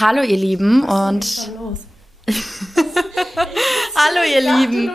Hallo ihr Lieben und Hallo ihr Lieben.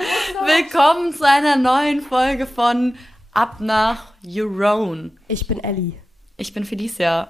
Willkommen zu einer neuen Folge von Ab nach Eurone. Ich bin Ellie. Ich bin Felicia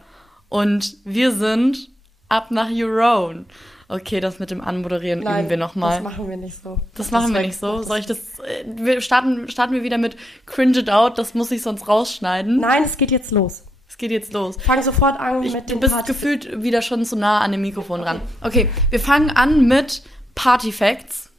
und wir sind Ab nach Eurone. Okay, das mit dem Anmoderieren Nein, üben wir nochmal. Das machen wir nicht so. Das machen wir nicht so. Das- Soll ich das äh, wir starten starten wir wieder mit Cringe it out, das muss ich sonst rausschneiden. Nein, es geht jetzt los. Es geht jetzt los. Fang sofort an Ich, mit du dem bist Part- gefühlt wieder schon zu nah an dem Mikrofon ran. Okay, wir fangen an mit Party Facts,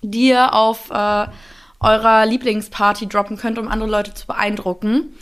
die ihr auf äh, eurer Lieblingsparty droppen könnt, um andere Leute zu beeindrucken.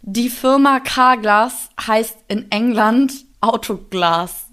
Die Firma Carglass heißt in England Autoglas.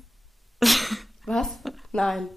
Was? Nein.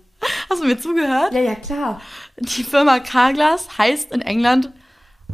Hast du mir zugehört? Ja, ja, klar. Die Firma Carglass heißt in England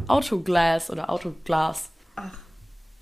Autoglas oder Autoglas.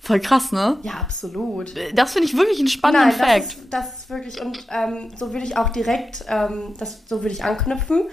Voll krass, ne? ja, absolut. Das finde ich wirklich einen spannenden Nein, Fact. das ist, das ist wirklich, und ähm, so würde ich auch direkt, ähm, das, so würde ich anknüpfen,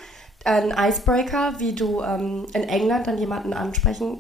ein Icebreaker, wie du ähm, in England dann jemanden ansprechen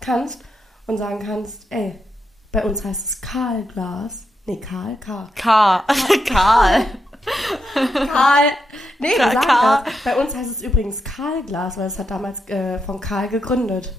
kannst und sagen kannst, ey, bei uns heißt es Karlglas. Nee, Karl, Karl. Karl. Karl. Karl. Nee, Karl- Karl. Bei uns heißt es übrigens Karlglas, weil es hat damals äh, von Karl gegründet.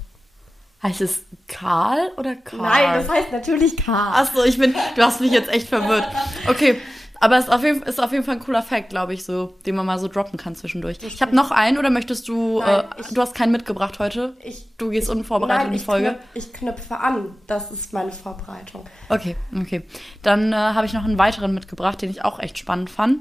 Heißt es Karl oder Karl? Nein, das heißt natürlich Karl. Achso, ich bin. Du hast mich jetzt echt verwirrt. Okay. Aber es ist auf jeden, ist auf jeden Fall ein cooler Fact, glaube ich, so, den man mal so droppen kann zwischendurch. Ich habe noch einen oder möchtest du. Nein, äh, ich- du hast keinen mitgebracht heute. Ich, Du gehst unvorbereitet in nein, die ich, Folge. knüp, ich knüpfe an. Das ist meine Vorbereitung. Okay, okay. Dann äh, habe ich noch einen weiteren mitgebracht, den ich auch echt spannend fand.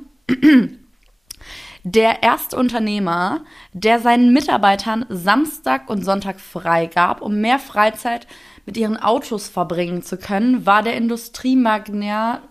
Der erste Unternehmer, der seinen Mitarbeitern Samstag und Sonntag frei gab, um mehr Freizeit mit ihren Autos verbringen zu können, war der Industriemagnat.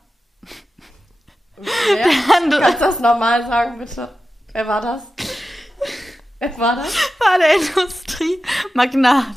Wer? Kannst du das normal sagen, bitte? Wer war das? Wer war das? War der Industriemagnat.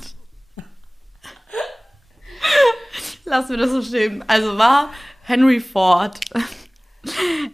Lass mir das so stehen. Also war Henry Ford.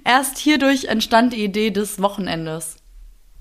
Erst hierdurch entstand die Idee des Wochenendes.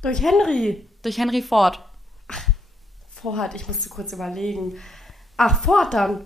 Durch Henry. Durch Henry Ford. Ford, ich musste kurz überlegen. Ach, Ford dann.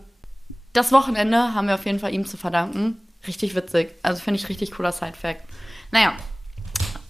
Das Wochenende haben wir auf jeden Fall ihm zu verdanken. Richtig witzig. Also finde ich richtig cooler Side-Fact. Naja,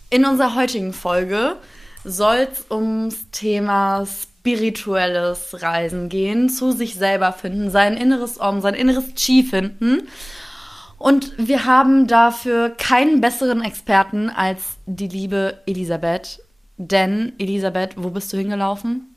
in unserer heutigen Folge soll es ums Thema spirituelles Reisen gehen, zu sich selber finden, sein inneres Om, sein inneres Chi finden. Und wir haben dafür keinen besseren Experten als die liebe Elisabeth. Denn, Elisabeth, wo bist du hingelaufen?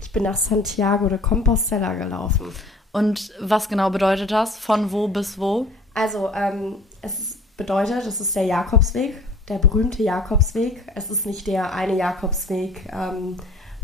Ich bin nach Santiago de Compostela gelaufen. Und was genau bedeutet das? Von wo bis wo? Also, ähm, es bedeutet, es ist der Jakobsweg, der berühmte Jakobsweg. Es ist nicht der eine Jakobsweg ähm,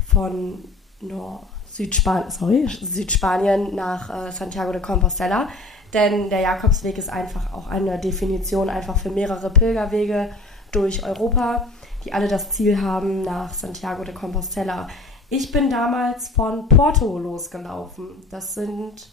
von Nord Südspan sorry, Südspanien nach äh, Santiago de Compostela. Denn der Jakobsweg ist einfach auch eine Definition einfach für mehrere Pilgerwege durch Europa, die alle das Ziel haben nach Santiago de Compostela. Ich bin damals von Porto losgelaufen. Das sind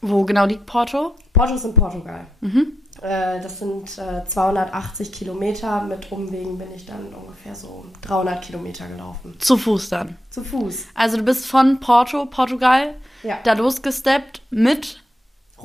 Wo genau liegt Porto? Porto ist in Portugal. Äh, das sind äh, 280 Kilometer. Mit Umwegen bin ich dann ungefähr so 300 Kilometer gelaufen. Zu Fuß dann. Zu Fuß. Also du bist von Porto, Portugal, Ja. da losgesteppt mit,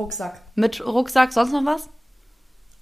Rucksack. mit Rucksack, sonst noch was?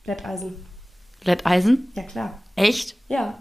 Bretteisen. Letteisen? Ja, klar. Echt? Ja.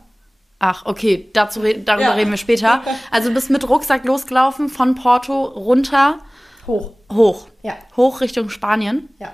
Ach, okay, dazu, re- darüber Ja. reden wir später. Also du bist mit Rucksack losgelaufen, von Porto runter, Hoch. hoch. Ja. Hoch Richtung Spanien. Ja.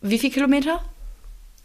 Wie viel Kilometer?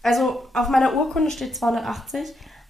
Also auf meiner Urkunde steht 280,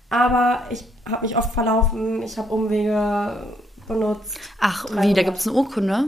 aber ich habe mich oft verlaufen. Ich habe Umwege benutzt. Ach, wie, 300. da gibt es eine Urkunde?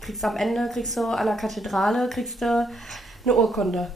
Kriegst du am Ende, kriegst du an der Kathedrale, kriegst du eine Urkunde.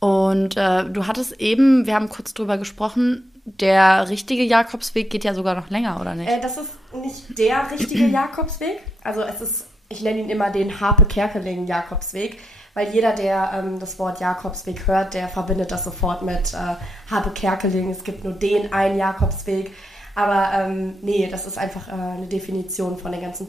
Und äh, du hattest eben, wir haben kurz drüber gesprochen, der richtige Jakobsweg geht ja sogar noch länger, oder nicht? Äh, das ist nicht der richtige Jakobsweg. Also es ist, ich nenne ihn immer den Harpe-Kerkeling-Jakobsweg, weil jeder, der ähm, das Wort Jakobsweg hört, der verbindet das sofort mit äh, Harpe-Kerkeling. Es gibt nur den einen Jakobsweg. Aber ähm, nee, das ist einfach äh, eine Definition von den ganzen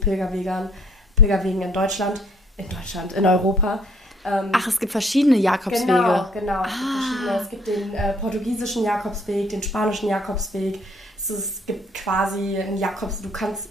Pilgerwegern, Pilgerwegen in Deutschland, in Deutschland, in Europa. Ähm, Ach, es gibt verschiedene Jakobswege. Genau, genau. Es gibt, verschiedene. es gibt den äh, portugiesischen Jakobsweg, den spanischen Jakobsweg. Es, es gibt quasi einen Jakobs. Du kannst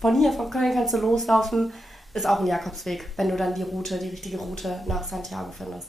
von hier, von Köln kannst du loslaufen. Ist auch ein Jakobsweg, wenn du dann die Route, die richtige Route nach Santiago findest.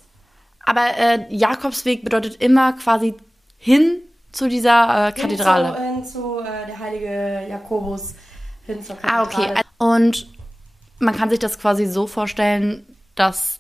Aber äh, Jakobsweg bedeutet immer quasi hin zu dieser äh, Kathedrale. Hin zu, hin zu äh, der heilige Jakobus, hin zur Kathedrale. Ah, okay. Und man kann sich das quasi so vorstellen, dass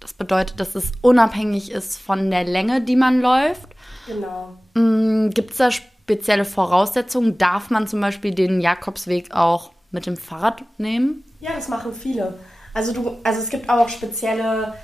das bedeutet, dass es unabhängig ist von der Länge, die man läuft. Genau. Mm, Gibt es da spezielle Voraussetzungen? Darf man zum Beispiel den Jakobsweg auch mit dem Fahrrad nehmen? Ja, das machen viele. Also du, also es gibt auch spezielle,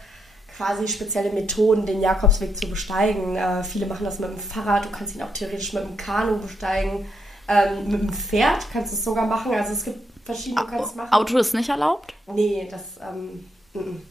quasi spezielle Methoden, den Jakobsweg zu besteigen. Äh, viele machen das mit dem Fahrrad, du kannst ihn auch theoretisch mit dem Kanu besteigen. Ähm, mit dem Pferd kannst du es sogar machen. Also es gibt verschiedene, du kannst machen. Auto ist nicht erlaubt? Nee, das ähm, mm, mm.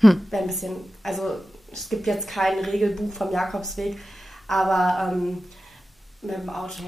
Hm. wäre ein bisschen. Also es gibt jetzt kein Regelbuch vom Jakobsweg, aber ähm, mit dem Auto.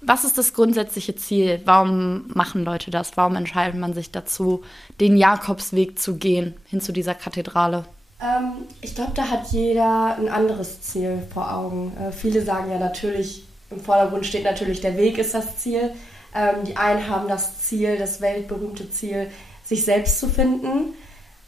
Was ist das grundsätzliche Ziel? Warum machen Leute das? Warum entscheidet man sich dazu, den Jakobsweg zu gehen, hin zu dieser Kathedrale? Ähm, ich glaube, da hat jeder ein anderes Ziel vor Augen. Äh, viele sagen ja natürlich, im Vordergrund steht natürlich der Weg ist das Ziel. Ähm, die einen haben das Ziel, das weltberühmte Ziel, sich selbst zu finden.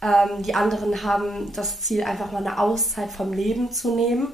Ähm, die anderen haben das Ziel, einfach mal eine Auszeit vom Leben zu nehmen,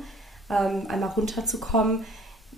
ähm, einmal runterzukommen.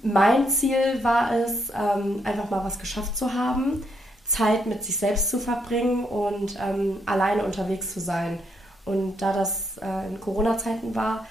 Mein Ziel war es, ähm, einfach mal was geschafft zu haben, Zeit mit sich selbst zu verbringen und ähm, alleine unterwegs zu sein. Und da das äh, in Corona-Zeiten war,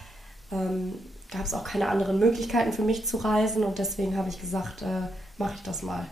ähm, gab es auch keine anderen Möglichkeiten für mich zu reisen und deswegen habe ich gesagt, äh, mache ich das mal.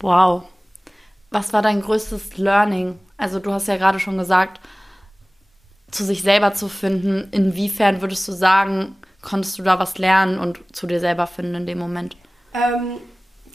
Wow. Was war dein größtes Learning? Also du hast ja gerade schon gesagt, zu sich selber zu finden. Inwiefern würdest du sagen, konntest du da was lernen und zu dir selber finden in dem Moment? Ähm,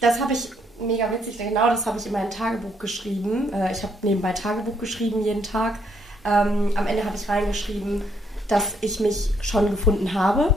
das habe ich mega witzig, genau das habe ich in mein Tagebuch geschrieben. Äh, ich habe nebenbei Tagebuch geschrieben jeden Tag. Ähm, am Ende habe ich reingeschrieben, dass ich mich schon gefunden habe,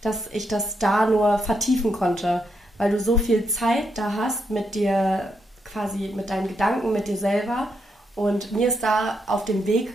dass ich das da nur vertiefen konnte, weil du so viel Zeit da hast mit dir, quasi mit deinen Gedanken, mit dir selber. Und mir ist da auf dem Weg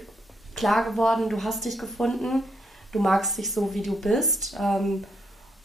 klar geworden, du hast dich gefunden, du magst dich so, wie du bist. Ähm,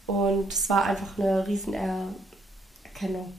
und es war einfach eine riesen Erkennung.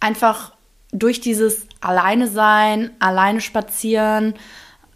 Einfach durch dieses Alleine sein, alleine spazieren,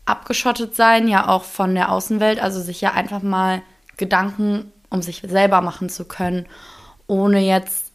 abgeschottet sein, ja auch von der Außenwelt, also sich ja einfach mal Gedanken um sich selber machen zu können, ohne jetzt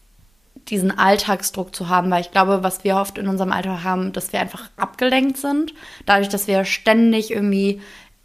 diesen Alltagsdruck zu haben, weil ich glaube, was wir oft in unserem Alltag haben, dass wir einfach abgelenkt sind, dadurch, dass wir ständig irgendwie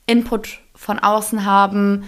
Input von außen haben,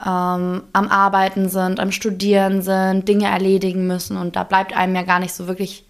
ähm, am Arbeiten sind, am Studieren sind, Dinge erledigen müssen und da bleibt einem ja gar nicht so wirklich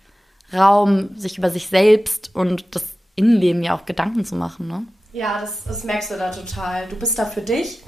Raum, sich über sich selbst und das Innenleben ja auch Gedanken zu machen. Ne? Ja, das, das merkst du da total. Du bist da für dich.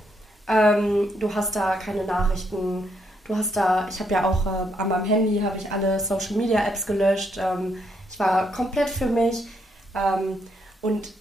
Ähm, du hast da keine Nachrichten. Du hast da, ich habe ja auch äh, an meinem Handy habe ich alle Social Media Apps gelöscht. Ähm, ich war komplett für mich ähm, und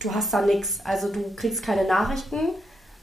du hast da nichts. Also du kriegst keine Nachrichten.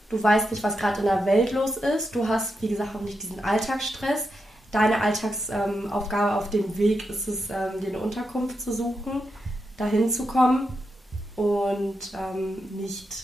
Du weißt nicht, was gerade in der Welt los ist. Du hast, wie gesagt, auch nicht diesen Alltagsstress. Deine Alltagsaufgabe auf dem Weg ist es, ähm, dir eine Unterkunft zu suchen, dahin zu kommen und ähm, nicht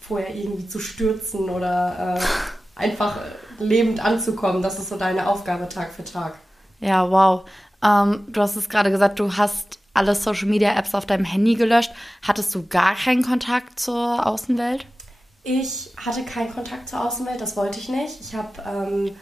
vorher irgendwie zu stürzen oder äh, einfach lebend anzukommen. Das ist so deine Aufgabe Tag für Tag. Ja, wow. Ähm, du hast es gerade gesagt, du hast alle Social Media Apps auf deinem Handy gelöscht. Hattest du gar keinen Kontakt zur Außenwelt? Ich hatte keinen Kontakt zur Außenwelt, das wollte ich nicht. Ich habe, ähm,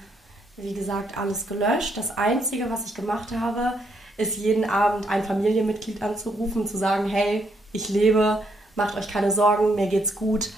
wie gesagt, alles gelöscht. Das Einzige, was ich gemacht habe, ist jeden Abend ein Familienmitglied anzurufen, zu sagen, hey, ich lebe, macht euch keine Sorgen, mir geht's gut.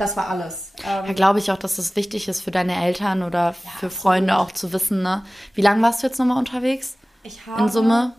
Das war alles. Ähm, ja, glaube ich auch, dass es wichtig ist für deine Eltern oder ja, für absolut. Freunde auch zu wissen. Ne? Wie lange warst du jetzt nochmal unterwegs? Ich habe In Summe?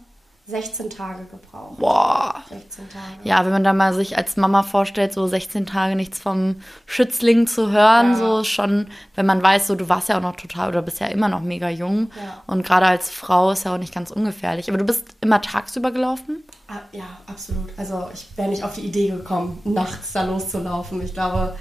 16 Tage gebraucht. Boah. 16 Tage. Ja, wenn man da mal sich als Mama vorstellt, so 16 Tage nichts vom Schützling zu hören, ja. so schon, wenn man weiß, so du warst ja auch noch total oder bist ja immer noch mega jung. Ja. Und gerade als Frau ist ja auch nicht ganz ungefährlich. Aber du bist immer tagsüber gelaufen? Ah, ja, absolut. Also ich wäre nicht auf die Idee gekommen, nachts da loszulaufen. Ich glaube.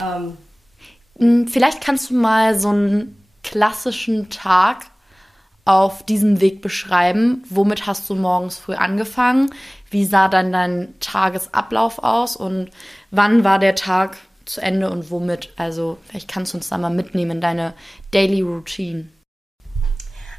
Ähm hm, Vielleicht kannst du mal so einen klassischen Tag auf diesem Weg beschreiben? Womit hast du morgens früh angefangen? Wie sah dann dein Tagesablauf aus und wann war der Tag zu Ende und womit? Also, vielleicht kannst du uns da mal mitnehmen in deine Daily Routine.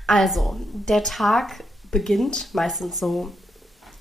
Also, der Tag beginnt meistens so.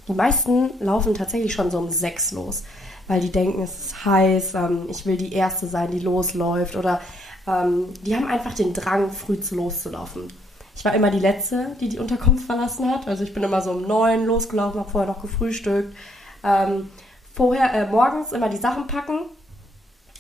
Die meisten laufen tatsächlich schon so um sechs los, weil die denken, es ist heiß, ähm, ich will die Erste sein, die losläuft oder ähm, die haben einfach den Drang, früh zu loszulaufen. Ich war immer die Letzte, die die Unterkunft verlassen hat. Also ich bin immer so um neun losgelaufen, habe vorher noch gefrühstückt. Ähm, vorher, äh, morgens immer die Sachen packen.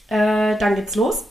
Äh, dann geht's los.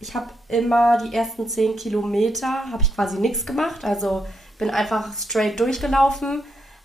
Ich habe immer die ersten zehn Kilometer, habe ich quasi nichts gemacht. Also bin einfach straight durchgelaufen.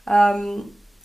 Ähm,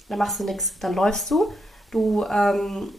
dann machst du nichts, dann läufst du. Du ähm,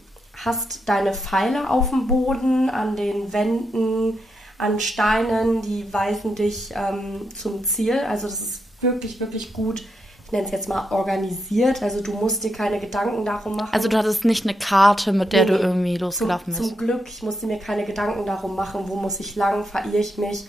hast deine Pfeile auf dem Boden, an den Wänden, an Steinen, die weisen dich ähm, zum Ziel. Also das ist wirklich, wirklich gut, ich nenne es jetzt mal organisiert. Also du musst dir keine Gedanken darum machen. Also du hattest nicht eine Karte, mit der nee, du irgendwie losgelaufen zum, bist. Zum Glück, ich musste mir keine Gedanken darum machen, wo muss ich lang, verirre ich mich.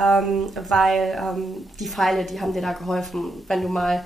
Ähm, weil ähm, die Pfeile, die haben dir da geholfen. Wenn du mal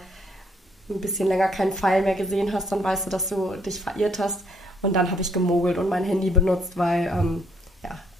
ein bisschen länger keinen Pfeil mehr gesehen hast, dann weißt du, dass du dich verirrt hast. Und dann habe ich gemogelt und mein Handy benutzt, weil ähm,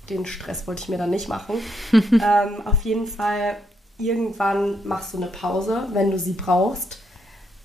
den Stress wollte ich mir dann nicht machen. ähm, auf jeden Fall, irgendwann machst du eine Pause, wenn du sie brauchst.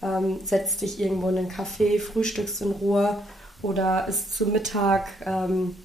Ähm, setzt dich irgendwo in einen Café, frühstückst in Ruhe oder isst zu Mittag. Ähm,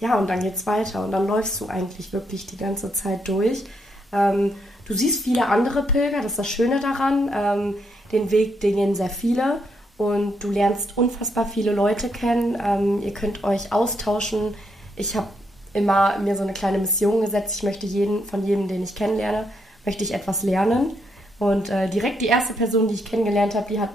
ja, und dann geht's weiter. Und dann läufst du eigentlich wirklich die ganze Zeit durch. Ähm, du siehst viele andere Pilger, das ist das Schöne daran. Den Weg, den gehen sehr viele. Und du lernst unfassbar viele Leute kennen. Ähm, ihr könnt euch austauschen. Ich habe immer mir so eine kleine Mission gesetzt. Ich möchte jeden, von jedem, den ich kennenlerne, möchte ich etwas lernen. Und äh, direkt die erste Person, die ich kennengelernt habe, die hat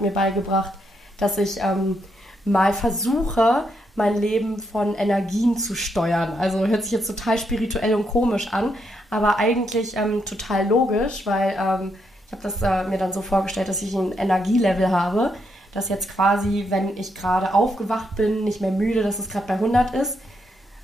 mir beigebracht, dass ich ähm, mal versuche, mein Leben von Energien zu steuern. Also hört sich jetzt total spirituell und komisch an, aber eigentlich ähm, total logisch, weil ähm, ich habe das äh, mir dann so vorgestellt, dass ich ein Energielevel habe, dass jetzt quasi, wenn ich gerade aufgewacht bin, nicht mehr müde, dass es gerade bei 100 ist,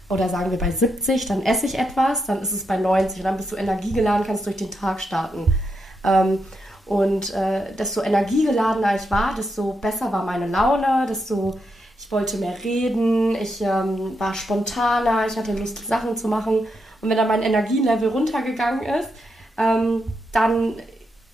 oder sagen wir bei 70, dann esse ich etwas, dann ist es bei 90 und dann bist du energiegeladen, kannst durch den Tag starten. Ähm, und äh, desto energiegeladener ich war, desto besser war meine Laune, desto ich wollte mehr reden, ich ähm, war spontaner, ich hatte Lust, Sachen zu machen. Und wenn dann mein Energielevel runtergegangen ist, ähm, dann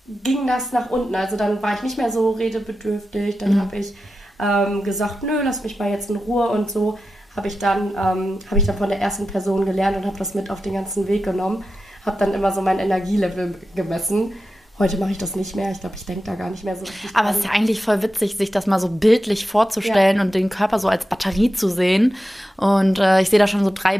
ging das nach unten. Also dann war ich nicht mehr so redebedürftig, dann mhm. habe ich ähm, gesagt, nö, lass mich mal jetzt in Ruhe und so habe ich, dann, ähm, hab ich dann von der ersten Person gelernt und habe das mit auf den ganzen Weg genommen. Habe dann immer so mein Energielevel gemessen. Heute mache ich das nicht mehr. Ich glaube, ich denke da gar nicht mehr so richtig. Aber es ist ja eigentlich voll witzig, sich das mal so bildlich vorzustellen ja. und den Körper so als Batterie zu sehen. Und äh, ich sehe da schon so drei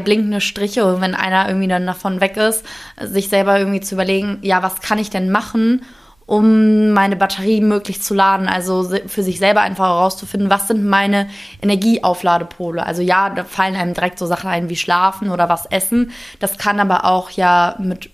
blinkende Striche. Und wenn einer irgendwie dann davon weg ist, sich selber irgendwie zu überlegen, ja, was kann ich denn machen, um meine Batterie möglichst zu laden. Also für sich selber einfach herauszufinden, was sind meine Energieaufladepole. Also ja, da fallen einem direkt so Sachen ein wie Schlafen oder was essen. Das kann aber auch ja mit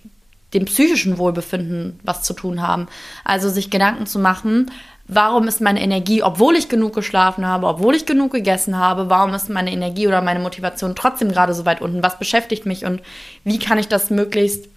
dem psychischen Wohlbefinden was zu tun haben. Also sich Gedanken zu machen, warum ist meine Energie, obwohl ich genug geschlafen habe, obwohl ich genug gegessen habe, warum ist meine Energie oder meine Motivation trotzdem gerade so weit unten? Was beschäftigt mich und wie kann ich das möglichst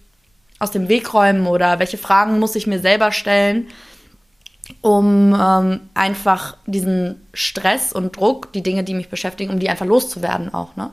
aus dem Weg räumen oder welche Fragen muss ich mir selber stellen, um ähm, einfach diesen Stress und Druck, die Dinge, die mich beschäftigen, um die einfach loszuwerden auch, ne?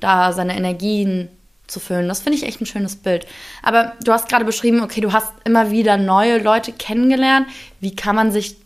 Da seine Energien zu füllen. Das finde ich echt ein schönes Bild. Aber du hast gerade beschrieben, okay, du hast immer wieder neue Leute kennengelernt. Wie kann man sich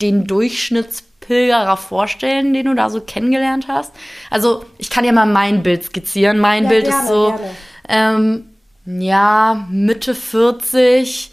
den Durchschnittspilgerer vorstellen, den du da so kennengelernt hast? Also, ich kann ja mal mein Bild skizzieren. Mein ja, Bild gerne, ist so, ähm, ja, Mitte 40,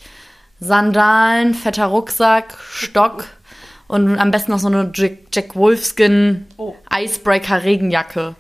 Sandalen, fetter Rucksack, Stock und am besten noch so eine Jack, Jack Wolfskin oh. Icebreaker Regenjacke.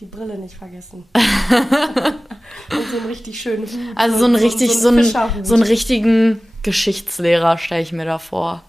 Die Brille nicht vergessen. und so einen richtig schönen Hut. Also so einen richtig, so, so, einen, so einen richtigen Geschichtslehrer stelle ich mir da vor.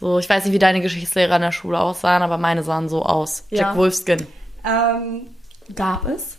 So, ich weiß nicht, wie deine Geschichtslehrer in der Schule aussahen, aber meine sahen so aus. Ja. Jack Wolfskin. Ähm, gab es.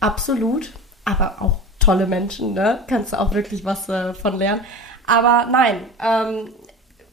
Absolut. Aber auch tolle Menschen, ne? Kannst du auch wirklich was äh, von lernen. Aber nein, ähm,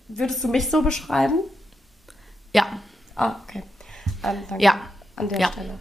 würdest du mich so beschreiben? Ja. Ah, okay. Ähm, danke. Ja. An der ja. Stelle.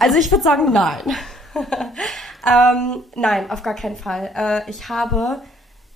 Also ich würde sagen, nein. ähm, nein, auf gar keinen Fall. Äh, ich habe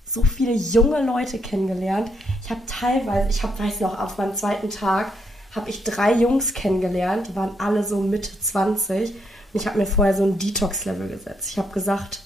so viele junge Leute kennengelernt. Ich habe teilweise, ich habe, weiß noch, auf meinem zweiten Tag habe ich drei Jungs kennengelernt, die waren alle so Mitte 20 ich habe mir vorher so ein Detox-Level gesetzt. Ich habe gesagt,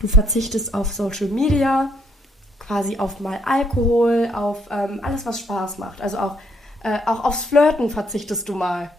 du verzichtest auf Social Media, quasi auf mal Alkohol, auf ähm, alles, was Spaß macht. Also auch, äh, auch aufs Flirten verzichtest du mal.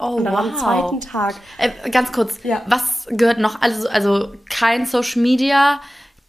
Oh, und dann am wow. zweiten Tag. Äh, ganz kurz, Ja. was gehört noch? Also, also kein Social Media,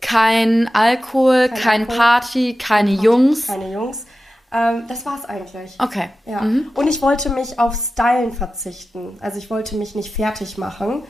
kein Alkohol, Kein kein, Alkohol. Party, keine Jungs. Keine Jungs. Ähm, das war's eigentlich. Okay. Ja. Mhm. Und ich wollte mich auf Stylen verzichten. Also ich wollte mich nicht fertig machen.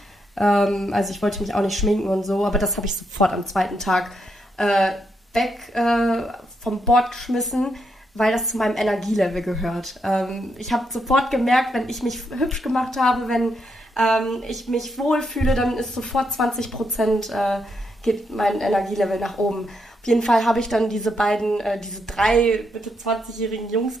Ähm, also ich wollte mich auch nicht schminken und so, aber das habe ich sofort am zweiten Tag äh, weg äh, vom Bord geschmissen, weil das zu meinem Energielevel gehört. Ähm, ich habe sofort gemerkt, wenn ich mich hübsch gemacht habe, wenn ähm, ich mich wohlfühle, dann ist sofort 20 Prozent äh, geht mein Energielevel nach oben. Auf jeden Fall habe ich dann diese beiden, äh, diese drei Mitte 20-jährigen Jungs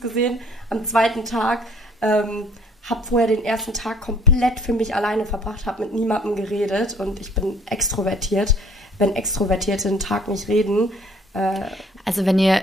gesehen am zweiten Tag. Ähm, habe vorher den ersten Tag komplett für mich alleine verbracht, habe mit niemandem geredet und ich bin extrovertiert. Wenn Extrovertierte einen Tag nicht reden, äh, Also wenn ihr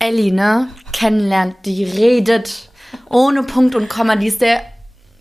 Ellie, ne, kennenlernt, die redet ohne Punkt und Komma, die ist der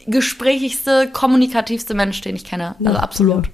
gesprächigste, kommunikativste Mensch, den ich kenne. Also Nach absolut. dir.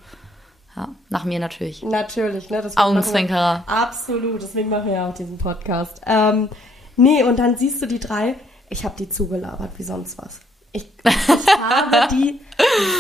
Ja, nach mir natürlich. natürlich, ne? deswegen Augenzwinkerer. wir- Absolut, deswegen machen wir ja auch diesen Podcast. Ähm, nee, und dann siehst du die drei, ich habe die zugelabert wie sonst was. Ich, ich habe die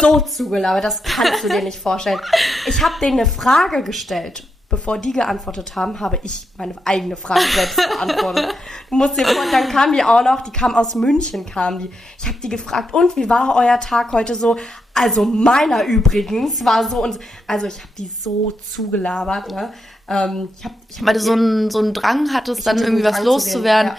so zugelabert, das kannst du dir nicht vorstellen. Ich habe denen eine Frage gestellt. Bevor die geantwortet haben, habe ich meine eigene Frage selbst beantwortet. Du musst dir vorstellen, dann kam die auch noch, die kam aus München, kam die. Ich habe die gefragt, und wie war euer Tag heute so? Also meiner übrigens war so und also ich habe die so zugelabert, ne? Ähm, ich hab, ich hab Weil du so einen, so einen Drang hattest, dann irgendwie was loszuwerden, ja.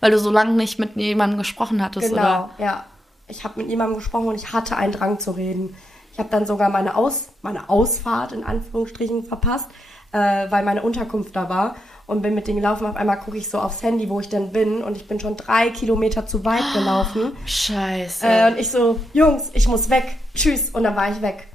weil du so lange nicht mit jemandem gesprochen hattest, Genau, oder? ja. Ich habe mit jemandem gesprochen und ich hatte einen Drang zu reden. Ich habe dann sogar meine, Aus, meine Ausfahrt in Anführungsstrichen verpasst, äh, weil meine Unterkunft da war und bin mit denen gelaufen. Auf einmal gucke ich so aufs Handy, wo ich denn bin und ich bin schon drei Kilometer zu weit gelaufen. Scheiße. Äh, und ich so, Jungs, ich muss weg. Tschüss. Und dann war ich weg.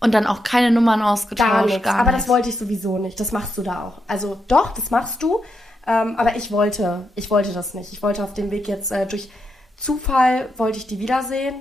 und dann auch keine Nummern ausgetauscht, Gar nichts. gar aber nichts. das wollte ich sowieso nicht. Das machst du da auch. Also doch, das machst du. Ähm, aber ich wollte, ich wollte das nicht. Ich wollte auf dem Weg jetzt äh, durch Zufall wollte ich die wiedersehen.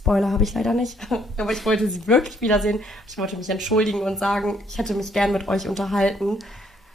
Spoiler habe ich leider nicht. aber ich wollte sie wirklich wiedersehen. Ich wollte mich entschuldigen und sagen, ich hätte mich gern mit euch unterhalten.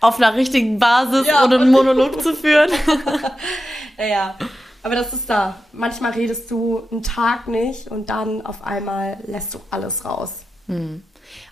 Auf einer richtigen Basis, Ja, ohne einen Monolog zu führen. Naja, aber das ist da. Manchmal redest du einen Tag nicht und dann auf einmal lässt du alles raus. Und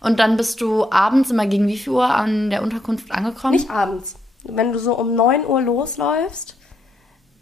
dann bist du abends immer gegen wie viel Uhr an der Unterkunft angekommen? Nicht abends. Wenn du so um 9 Uhr losläufst,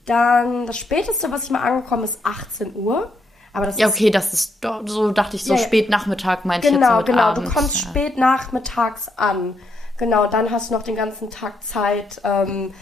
dann das späteste, was ich mal angekommen ist, 18 Uhr. Aber das ja, okay, das ist doch, so dachte ich, so Ja, spät Nachmittag meinte ich jetzt genau, so mit genau. abends. Du kommst ja. spät nachmittags an. Genau, dann hast du noch den ganzen Tag Zeit ähm,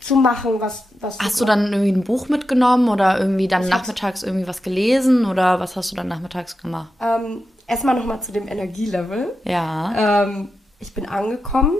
zu machen, was, was Hast du dann irgendwie ein Buch mitgenommen oder irgendwie dann Ich nachmittags irgendwie was gelesen oder was hast du dann nachmittags gemacht? ähm, erstmal nochmal zu dem Energielevel. Ja. Ähm, ich bin angekommen,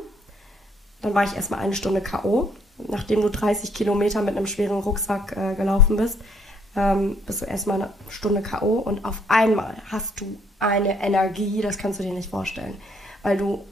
dann war ich erstmal eine Stunde K.O. Nachdem du 30 Kilometer mit einem schweren Rucksack äh, gelaufen bist, ähm, bist du erstmal eine Stunde K.O. und auf einmal hast du eine Energie, das kannst du dir nicht vorstellen. Weil du,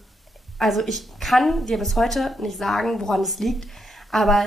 also ich kann dir bis heute nicht sagen, woran es liegt, aber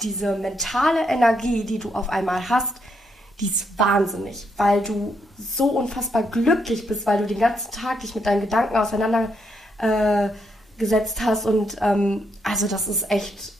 diese mentale Energie, die du auf einmal hast, die ist wahnsinnig, weil du so unfassbar glücklich bist, weil du den ganzen Tag dich mit deinen Gedanken auseinandergesetzt äh, hast und ähm, also das ist echt,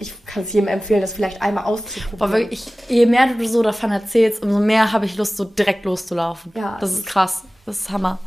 ich kann es jedem empfehlen, das vielleicht einmal auszuprobieren. Wirklich, ich, je mehr du so davon erzählst, umso mehr habe ich Lust, so direkt loszulaufen. Ja, Das ist krass. Das ist Hammer.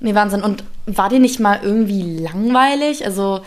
Nee, Wahnsinn. Und war dir nicht mal irgendwie langweilig? Also,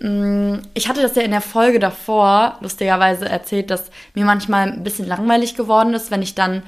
mh, ich hatte das ja in der Folge davor, lustigerweise, erzählt, dass mir manchmal ein bisschen langweilig geworden ist, wenn ich dann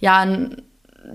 ja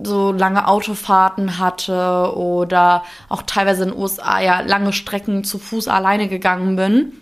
so lange Autofahrten hatte oder auch teilweise in den USA ja lange Strecken zu Fuß alleine gegangen bin.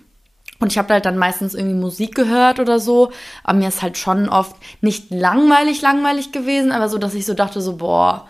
Und ich habe halt dann meistens irgendwie Musik gehört oder so. Aber mir ist halt schon oft nicht langweilig, langweilig gewesen, aber so, dass ich so dachte, so, boah,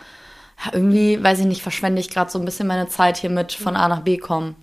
irgendwie, weiß ich nicht, verschwende ich gerade so ein bisschen meine Zeit hier mit von A nach B kommen.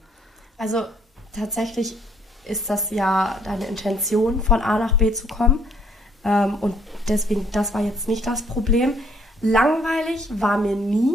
Also tatsächlich ist das ja deine Intention, von A nach B zu kommen. Ähm, und deswegen, das war jetzt nicht das Problem. Langweilig war mir nie.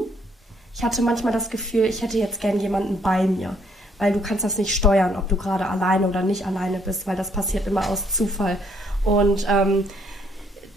Ich hatte manchmal das Gefühl, ich hätte jetzt gern jemanden bei mir. Weil du kannst das nicht steuern, ob du gerade alleine oder nicht alleine bist, weil das passiert immer aus Zufall. Und ähm,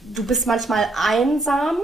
du bist manchmal einsam,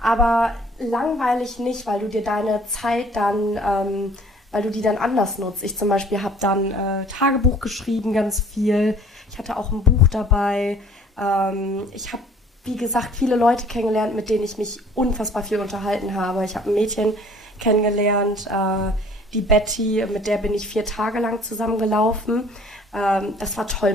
aber langweilig nicht, weil du dir deine Zeit dann, ähm, weil du die dann anders nutzt. Ich zum Beispiel habe dann äh, Tagebuch geschrieben, ganz viel. Ich hatte auch ein Buch dabei. Ähm, ich habe wie gesagt, viele Leute kennengelernt, mit denen ich mich unfassbar viel unterhalten habe. Ich habe ein Mädchen kennengelernt, äh, die Betty, mit der bin ich vier Tage lang zusammengelaufen. Ähm, das war toll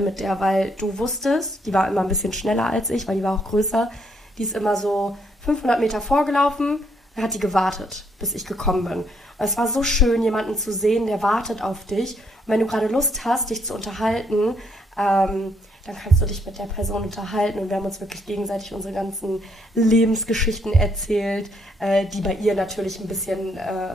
mit der, weil du wusstest, die war immer ein bisschen schneller als ich, weil die war auch größer. Die ist immer so 500 Meter vorgelaufen, dann hat die gewartet, bis ich gekommen bin. Und es war so schön, jemanden zu sehen, der wartet auf dich. Und wenn du gerade Lust hast, dich zu unterhalten, ähm, dann kannst du dich mit der Person unterhalten und wir haben uns wirklich gegenseitig unsere ganzen Lebensgeschichten erzählt, äh, die bei ihr natürlich ein bisschen äh,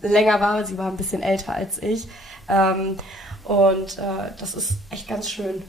länger war, sie war ein bisschen älter als ich. Ähm, und äh, das ist echt ganz schön.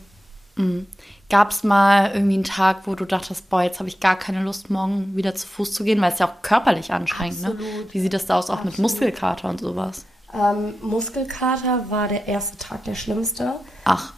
Mhm. Gab es mal irgendwie einen Tag, wo du dachtest, boah, jetzt habe ich gar keine Lust, morgen wieder zu Fuß zu gehen, weil es ja auch körperlich anstrengend, ne? Wie sieht das da aus, auch Absolut. mit Muskelkater und sowas? Ähm, Muskelkater war der erste Tag der schlimmste. Ach.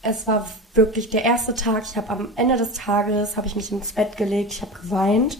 Es war wirklich der erste Tag. Ich habe am Ende des Tages habe ich mich ins Bett gelegt, ich habe geweint,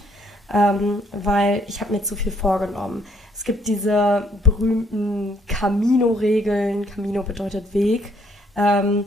ähm, weil ich habe mir zu viel vorgenommen. Es gibt diese berühmten Camino-Regeln. Camino bedeutet Weg. Ähm,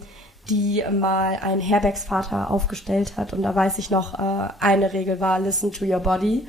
die mal ein Herbergsvater aufgestellt hat. Und da weiß ich noch, äh, eine Regel war Listen to your body.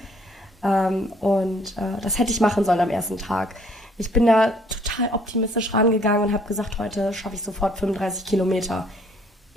Ähm, und äh, das hätte ich machen sollen am ersten Tag. Ich bin da total optimistisch rangegangen und habe gesagt, heute schaffe ich sofort 35 Kilometer.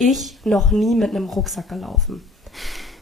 Ich noch nie mit einem Rucksack gelaufen.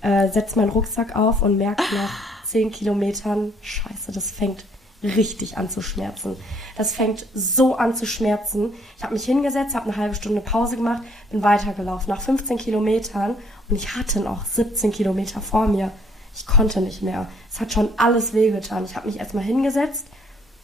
Äh, setz meinen Rucksack auf und merke nach 10 Kilometern, scheiße, das fängt richtig an zu schmerzen. Das fängt so an zu schmerzen. Ich habe mich hingesetzt, habe eine halbe Stunde Pause gemacht, bin weitergelaufen. Nach 15 Kilometern und ich hatte noch 17 Kilometer vor mir. Ich konnte nicht mehr. Es hat schon alles wehgetan. Ich habe mich erstmal hingesetzt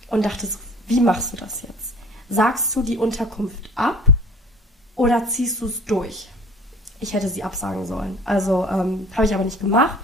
und dachte, wie machst du das jetzt? Sagst du die Unterkunft ab oder ziehst du es durch? Ich hätte sie absagen sollen. Also ähm, habe ich aber nicht gemacht.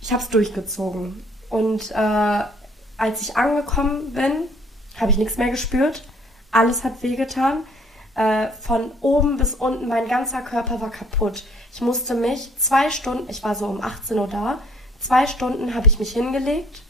Ich habe es durchgezogen. Und äh, als ich angekommen bin, habe ich nichts mehr gespürt. Alles hat wehgetan. Äh, von oben bis unten, mein ganzer Körper war kaputt. Ich musste mich zwei Stunden, ich war so um 18 Uhr da, zwei Stunden habe ich mich hingelegt,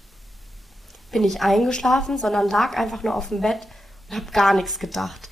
bin nicht eingeschlafen, sondern lag einfach nur auf dem Bett und habe gar nichts gedacht.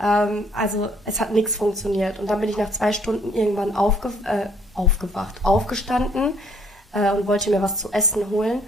Ähm, also es hat nichts funktioniert. Und dann bin ich nach zwei Stunden irgendwann aufge äh, aufgewacht, aufgestanden äh, und wollte mir was zu essen holen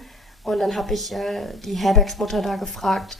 und dann habe ich äh, die Herbergsmutter da gefragt,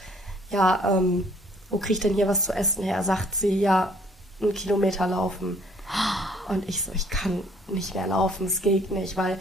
ja, ähm, wo kriege ich denn hier was zu essen her? Sagt sie, ja, einen Kilometer laufen. Und ich so, ich kann nicht mehr laufen, es geht nicht, weil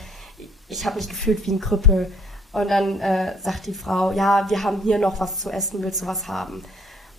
ich habe mich gefühlt wie ein Krüppel. Und dann äh, sagt die Frau, ja, wir haben hier noch was zu essen, willst du was haben?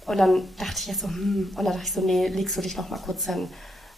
Und dann dachte ich ja so, hm, und dann dachte ich so, nee, legst du dich noch mal kurz hin.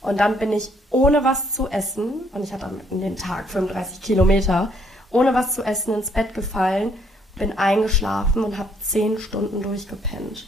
Und dann bin ich ohne was zu essen, und ich hatte an dem Tag 35 Kilometer, ohne was zu essen ins Bett gefallen, bin eingeschlafen und habe zehn Stunden durchgepennt.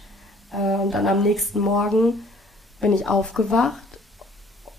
Äh, und dann am nächsten Morgen bin ich aufgewacht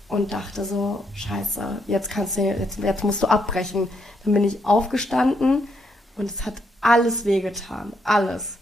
und dachte so, scheiße, jetzt kannst du, jetzt, jetzt musst du abbrechen. Dann bin ich aufgestanden und es hat alles wehgetan, alles.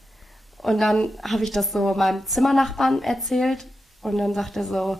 Und dann habe ich das so meinem Zimmernachbarn erzählt und dann sagt er so,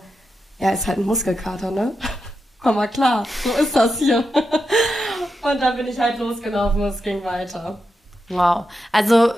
ja, ist halt ein Muskelkater, ne? Mama, klar, so ist das hier. Und dann bin ich halt losgelaufen und es ging weiter. Wow. Also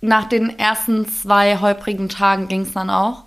nach den ersten zwei holprigen Tagen ging es dann auch?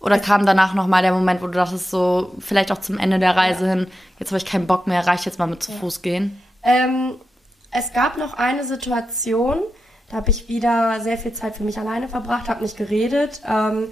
Oder kam danach nochmal der Moment, wo du dachtest, so vielleicht auch zum Ende der Reise ja. hin, jetzt habe ich keinen Bock mehr, reicht jetzt mal mit zu ja. Fuß gehen? Ähm, es gab noch eine Situation, da habe ich wieder sehr viel Zeit für mich alleine verbracht, habe nicht geredet. Ähm,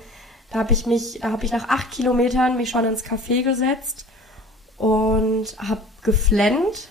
da habe ich mich, da habe ich nach acht Kilometern mich schon ins Café gesetzt und habe geflennt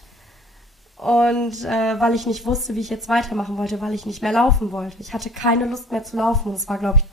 und äh, weil ich nicht wusste, wie ich jetzt weitermachen wollte, weil ich nicht mehr laufen wollte. Ich hatte keine Lust mehr zu laufen. Es war, glaube ich,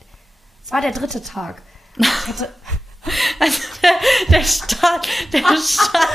es war der dritte Tag. Ich hatte, Also der, der Start, der Start,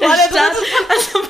der Start, also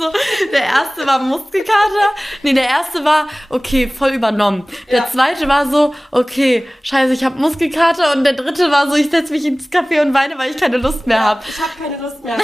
so, der erste war Muskelkater, nee, der erste war, okay, voll übernommen. Der ja. zweite war so, okay, scheiße, ich habe Muskelkater und der dritte war so, ich setze mich ins Café und weine, weil ich keine Lust mehr ja, habe. Ich habe keine Lust mehr.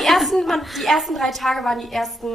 Die ersten, man, die ersten drei Tage waren die ersten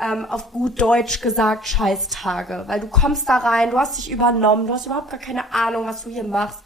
ähm, auf gut Deutsch gesagt Scheißtage, weil du kommst da rein, du hast dich übernommen, du hast überhaupt gar keine Ahnung, was du hier machst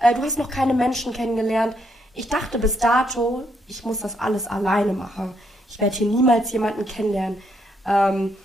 äh, du hast noch keine Menschen kennengelernt. Ich dachte bis dato, ich muss das alles alleine machen. Ich werde hier niemals jemanden kennenlernen. Ähm,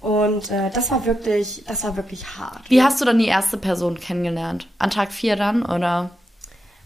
und äh, das war wirklich, das war wirklich hart. Wie hast du dann die erste Person kennengelernt? An Tag 4 dann, oder?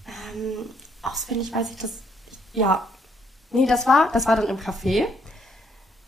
Ähm, auswendig weiß ich das, ja. nee, das war, das war dann im Café.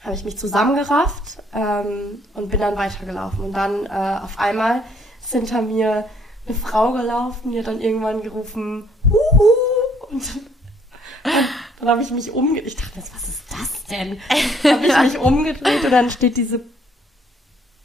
Habe ich mich zusammengerafft ähm, und bin dann weitergelaufen. Und dann äh, auf einmal ist hinter mir eine Frau gelaufen, die hat dann irgendwann gerufen, Huhu! Und dann, dann habe ich mich umgedreht. Ich dachte, was ist das denn? habe ich mich umgedreht und dann steht diese,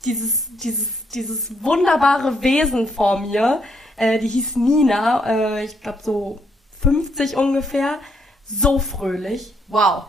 dieses, dieses, dieses wunderbare Wesen vor mir. Äh, die hieß Nina, äh, ich glaube so 50 ungefähr. So fröhlich. Wow.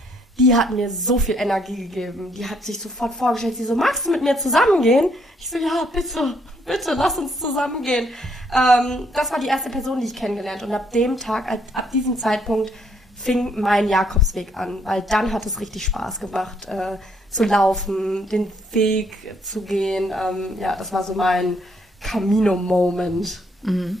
Die hat mir so viel Energie gegeben. Die hat sich sofort vorgestellt, sie so, magst du mit mir zusammengehen? Ich so, ja, bitte, bitte, lass uns zusammengehen. Ähm, das war die erste Person, die ich kennengelernt. Und ab dem Tag, ab, ab diesem Zeitpunkt, fing mein Jakobsweg an, weil dann hat es richtig Spaß gemacht, äh, zu laufen, den Weg zu gehen. Ähm, ja, das war so mein Camino-Moment. Mhm.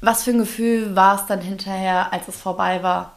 Was für ein Gefühl war es dann hinterher, als es vorbei war?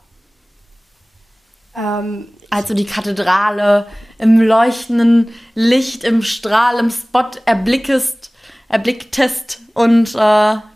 Ähm, als du die Kathedrale im leuchtenden Licht, im Strahl, im Spot erblickest, erblicktest und äh,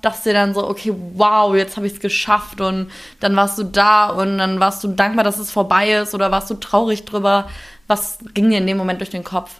dachtest dir dann so, okay, wow, jetzt habe ich es geschafft und dann warst du da und dann warst du dankbar, dass es vorbei ist oder warst du traurig drüber? Was ging dir in dem Moment durch den Kopf?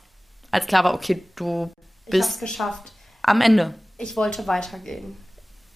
Als klar war, okay, du bist geschafft. am Ende. Ich wollte weitergehen.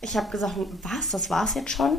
Ich habe gesagt, was, das war es jetzt schon?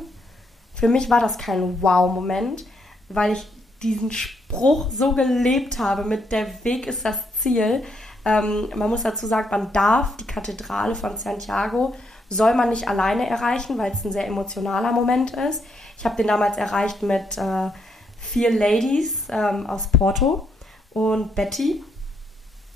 Für mich war das kein Wow-Moment, weil ich diesen Spruch so gelebt habe mit der Weg ist das Ziel. Ähm, man muss dazu sagen, man darf die Kathedrale von Santiago, soll man nicht alleine erreichen, weil es ein sehr emotionaler Moment ist. Ich habe den damals erreicht mit äh, vier Ladies ähm, aus Porto und Betty,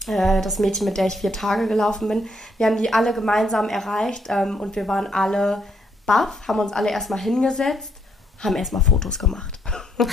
äh, das Mädchen, mit der ich vier Tage gelaufen bin. Wir haben die alle gemeinsam erreicht ähm, und wir waren alle baff, haben uns alle erstmal hingesetzt haben erstmal Fotos gemacht. haben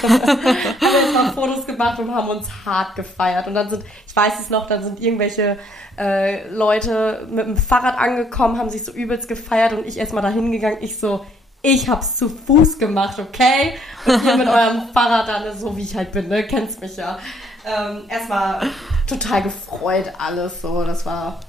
erstmal Fotos gemacht und haben uns hart gefeiert. Und dann sind, ich weiß es noch, dann sind irgendwelche äh, Leute mit dem Fahrrad angekommen, haben sich so übelst gefeiert und ich erstmal dahin gegangen. Ich so, ich hab's zu Fuß gemacht, okay? Und ihr mit eurem Fahrrad dann, so wie ich halt bin, ne? Kennst mich ja. Ähm, erstmal total gefreut, alles so. Das war.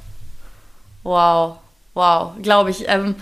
Wow, wow, glaube ich. Ähm,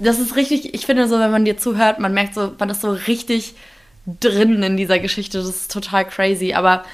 das ist richtig, ich finde so, wenn man dir zuhört, man merkt so, man ist so richtig drin in dieser Geschichte. Das ist total crazy. Aber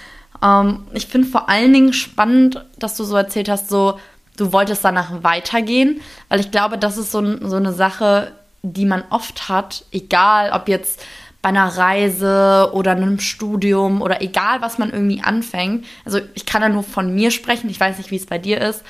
ähm, ich finde vor allen Dingen spannend, dass du so erzählt hast, so, du wolltest danach weitergehen, weil ich glaube, das ist so, so eine Sache, die man oft hat, egal ob jetzt bei einer Reise oder einem Studium oder egal, was man irgendwie anfängt. Also ich kann da nur von mir sprechen, ich weiß nicht, wie es bei dir ist.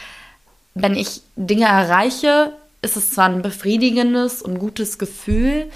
Wenn ich Dinge erreiche, ist es zwar ein befriedigendes und gutes Gefühl,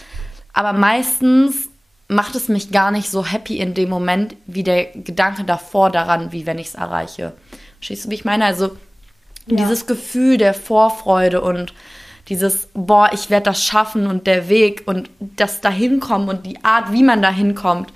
aber meistens macht es mich gar nicht so happy in dem Moment, wie der Gedanke davor daran, wie wenn ich es erreiche. Verstehst du, wie ich meine? Also ja. dieses Gefühl der Vorfreude und dieses, boah, ich werde das schaffen und der Weg und das Dahinkommen und die Art, wie man dahin kommt,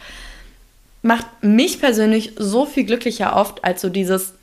macht mich persönlich so viel glücklicher oft als so dieses,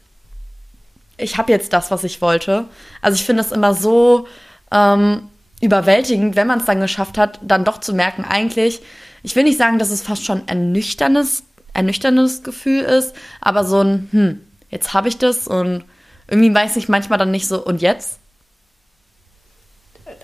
ich habe jetzt das, was ich wollte. Also ich finde es immer so ähm, überwältigend, wenn man es dann geschafft hat, dann doch zu merken, eigentlich, ich will nicht sagen, dass es fast schon ernüchterndes, ernüchterndes Gefühl ist, aber so ein, hm, jetzt habe ich das und irgendwie weiß ich manchmal dann nicht so, und jetzt?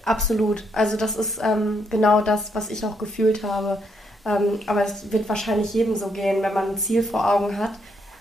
Absolut. Also das ist ähm, genau das, was ich auch gefühlt habe. Ähm, aber es wird wahrscheinlich jedem so gehen, wenn man ein Ziel vor Augen hat,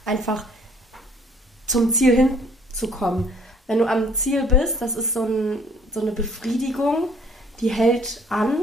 einfach zum Ziel hinzukommen. Wenn du am Ziel bist, das ist so ein, so eine Befriedigung, die hält an,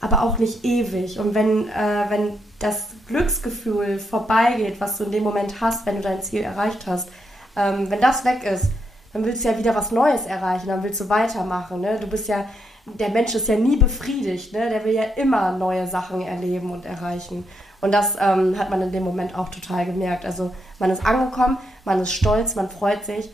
aber auch nicht ewig. Und wenn, äh, wenn das Glücksgefühl vorbeigeht, was du in dem Moment hast, wenn du dein Ziel erreicht hast, ähm, wenn das weg ist, dann willst du ja wieder was Neues erreichen, dann willst du weitermachen. Ne? Du bist ja, der Mensch ist ja nie befriedigt, ne? der will ja immer neue Sachen erleben und erreichen. Und das ähm, hat man in dem Moment auch total gemerkt. Also man ist angekommen, man ist stolz, man freut sich,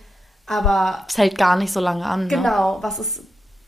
aber... Es hält gar nicht so lange an. Ne? Genau, ne? was ist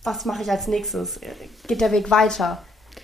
was mache ich als nächstes? Geht der Weg weiter?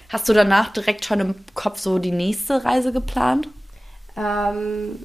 Hast du danach direkt schon im Kopf so die nächste Reise geplant? Ähm,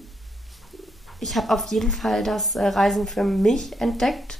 ich habe auf jeden Fall das äh, Reisen für mich entdeckt.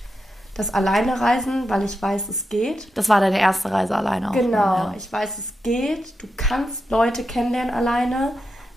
Das Alleine Reisen, weil ich weiß, es geht. Das war deine erste Reise alleine auch. Genau, ja. ich weiß, es geht. Du kannst Leute kennenlernen alleine.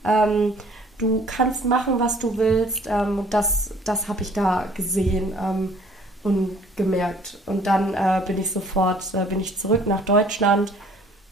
Ähm, du kannst machen, was du willst. Ähm, das, das habe ich da gesehen. Ähm, und gemerkt. Und dann äh, bin ich sofort, äh, bin ich zurück nach Deutschland,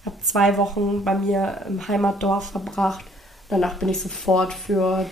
habe zwei Wochen bei mir im Heimatdorf verbracht Danach bin ich sofort für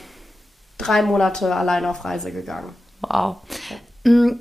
drei Monate alleine auf Reise gegangen. Wow. Mm,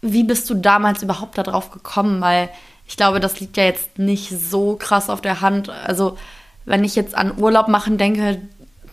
Wie bist du damals überhaupt darauf gekommen? Weil ich glaube, das liegt ja jetzt nicht so krass auf der Hand. Also, wenn ich jetzt an Urlaub machen denke,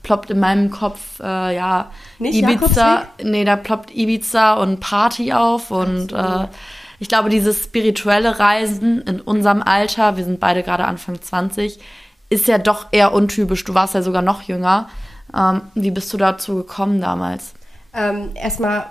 ploppt in meinem Kopf, äh, ja, Nicht Ibiza. Nee, da ploppt Ibiza und Party auf. Und äh, ich glaube, dieses spirituelle Reisen in unserem Alter, wir sind beide gerade Anfang 20, ist ja doch eher untypisch. Du warst ja sogar noch jünger. Ähm, wie bist du dazu gekommen damals? Ähm, erstmal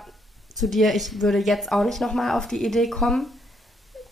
zu dir, ich würde jetzt auch nicht nochmal auf die Idee kommen,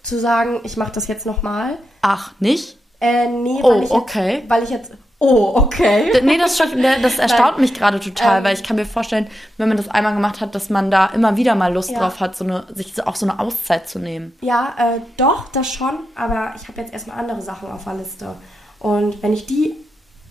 zu sagen, ich mache das jetzt nochmal. Ach, nicht? Äh, nee, Oh, weil ich okay. Jetzt, weil ich jetzt. Oh, okay. Nee, das, das erstaunt mich gerade total, Ähm. weil ich kann mir vorstellen, wenn man das einmal gemacht hat, dass man da immer wieder mal Lust Ja. drauf hat, so eine, sich auch so eine Auszeit zu nehmen. Ja, äh, doch, das schon, aber ich habe jetzt erstmal andere Sachen auf der Liste. Und wenn ich die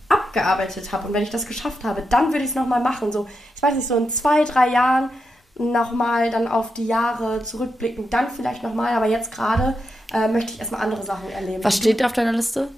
abgearbeitet habe und wenn ich das geschafft habe, dann würde ich es nochmal machen. So, ich weiß nicht, so in zwei, drei Jahren nochmal dann auf die Jahre zurückblicken, dann vielleicht nochmal, aber jetzt gerade äh, möchte ich erstmal andere Sachen erleben. Was steht auf deiner Liste?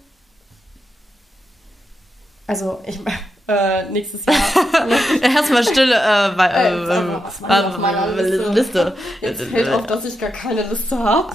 Also, ich äh, nächstes Jahr. Erstmal Stille, äh, weil, Äh, denn auf meiner Liste? Liste. Jetzt fällt auf, dass ich gar keine Liste habe.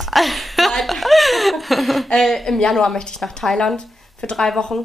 äh, Im Januar möchte ich nach Thailand für drei Wochen.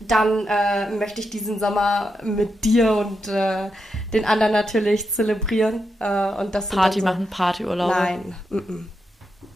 Dann äh, möchte ich diesen Sommer mit dir und äh, den anderen natürlich zelebrieren. Äh, und das Party so, machen, Partyurlaub. Nein. Mm -mm.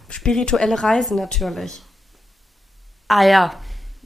Spirituelle Reisen natürlich. Ah ja.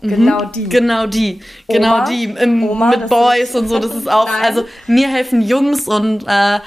Mhm. Genau die. Genau die. Genau Oma? die. Im, Oma, mit Boys und so. Das ist auch. Nein. Also mir helfen Jungs und, äh,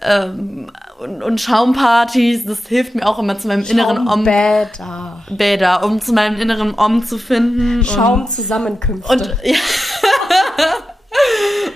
ähm, und, und Schaumpartys. Das hilft mir auch immer zu meinem inneren Om. Schaumbäder. Bäder, um zu meinem inneren Om zu finden. Schaumzusammenkünfte. Und ja.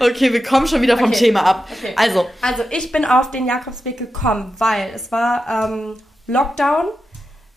okay, wir kommen schon wieder vom Okay. Thema ab. Okay. Also, Also ich bin auf den Jakobsweg gekommen, weil es war ähm, Lockdown,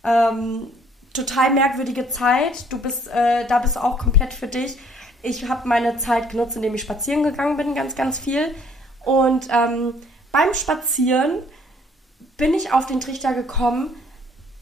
ähm, total merkwürdige Zeit. Du bist, äh, da bist auch komplett für dich. Ich habe meine Zeit genutzt, indem ich spazieren gegangen bin, ganz, ganz viel. Und ähm, beim Spazieren bin ich auf den Trichter gekommen,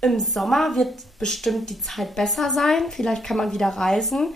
im Sommer wird bestimmt die Zeit besser sein. Vielleicht kann man wieder reisen.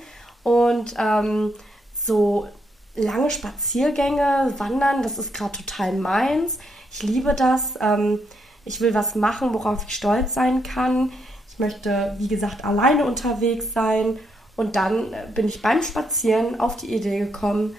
Und ähm, so lange Spaziergänge, Wandern, das ist gerade total meins. Ich liebe das. Ähm, ich will was machen, worauf ich stolz sein kann. Ich möchte, wie gesagt, alleine unterwegs sein. Und dann äh, bin ich beim Spazieren auf die Idee gekommen,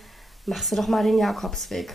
machst du doch mal den Jakobsweg.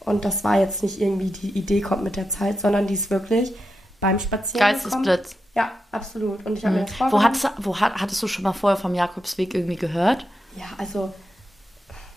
Und das war jetzt nicht irgendwie die Idee kommt mit der Zeit, sondern die ist wirklich beim Spazieren Geistesblitz. gekommen. Ja, absolut. Und ich habe mir das wo, hattest, du- wo hat, hattest du schon mal vorher vom Jakobsweg irgendwie gehört? Ja, also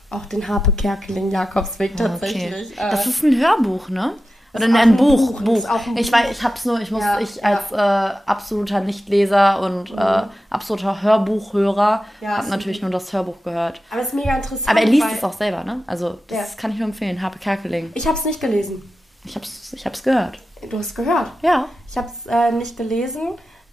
auch den Harpe Kerkeling Jakobsweg tatsächlich. Äh, Das ist ein Hörbuch, ne? Oder ein ein Buch. Buch, ein Ich weiß, ich hab's nur, ich muss, Ja, ich ja. als äh, absoluter Nichtleser und äh, absoluter Hörbuchhörer Ja, habe natürlich nur das Hörbuch gehört. aber es ist mega interessant. Aber er liest es auch selber, ne? Also das kann ich nur empfehlen. Harpe Kerkeling. Ich habe es nicht gelesen. Ich hab's, ich hab's gehört. Du hast gehört. Ja. Ich habe es äh, nicht gelesen.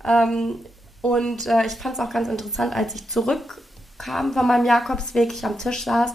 Ähm, und äh, ich fand es auch ganz interessant, als ich zurückkam von meinem Jakobsweg, ich am Tisch saß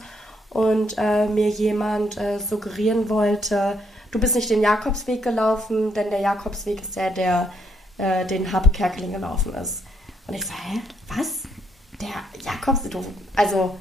und äh, mir jemand äh, suggerieren wollte, du bist nicht den Jakobsweg gelaufen, denn der Jakobsweg ist der, der äh, den Harpe Kerkeling gelaufen ist. Und ich so, hä, was? Der Jakobsweg? Also,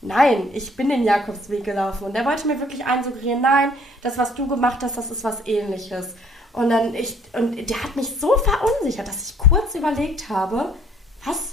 nein, ich bin den Jakobsweg gelaufen. Und er wollte mir wirklich einsuggerieren, nein, das, was du gemacht hast, das ist was ähnliches. Und dann ich, und der hat mich so verunsichert, dass ich kurz überlegt habe, was?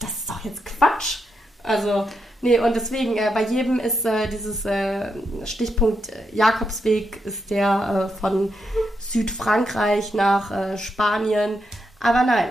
Das ist doch jetzt Quatsch. Also, nee, und deswegen, äh, bei jedem ist äh, dieses äh, Stichpunkt äh, Jakobsweg, ist der äh, von Südfrankreich nach äh, Spanien. Aber nein,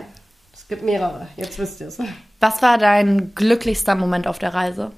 es gibt mehrere, jetzt wisst ihr es. Was war dein glücklichster Moment auf der Reise?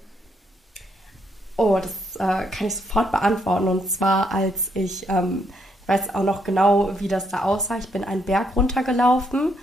Oh, das kann ich sofort beantworten. Und zwar, als ich, ähm, ich weiß auch noch genau, wie das da aussah. Ich bin einen Berg runtergelaufen,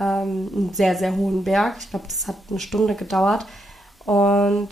ähm, einen sehr, sehr hohen Berg. Ich glaube, das hat eine Stunde gedauert. Und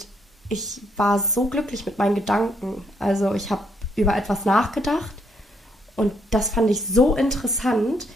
ich war so glücklich mit meinen Gedanken. Also ich habe über etwas nachgedacht und das fand ich so interessant,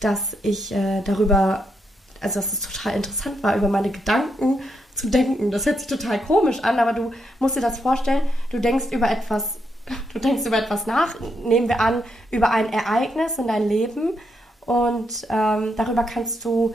dass ich äh, darüber, also dass es total interessant war, über meine Gedanken zu denken. Das hört sich total komisch an, aber du musst dir das vorstellen, du denkst über etwas, du denkst über etwas nach, nehmen wir an, über ein Ereignis in dein Leben und ähm, darüber kannst du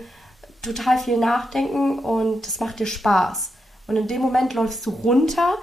total viel nachdenken und das macht dir Spaß. Und in dem Moment läufst du runter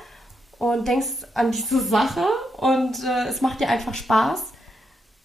und denkst an diese Sache und äh, es macht dir einfach Spaß.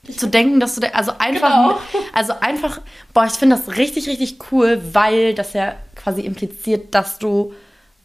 Ich zu denken, dass du, also einfach, genau. also einfach, boah, ich finde das richtig, richtig cool, weil das ja quasi impliziert, dass du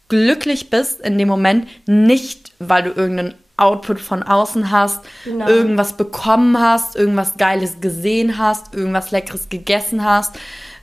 glücklich bist in dem Moment, nicht weil du irgendeinen Output von außen hast, genau. irgendwas bekommen hast, irgendwas Geiles gesehen hast, irgendwas Leckeres gegessen hast,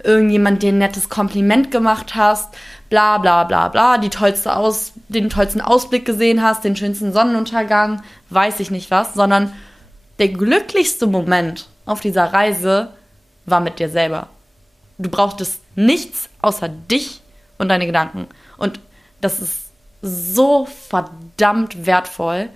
irgendjemand dir ein nettes Kompliment gemacht hast, bla bla bla bla, die tollste Aus, den tollsten Ausblick gesehen hast, den schönsten Sonnenuntergang, weiß ich nicht was, sondern der glücklichste Moment auf dieser Reise war mit dir selber. Du brauchtest nichts außer dich und deine Gedanken. Und das ist so verdammt wertvoll.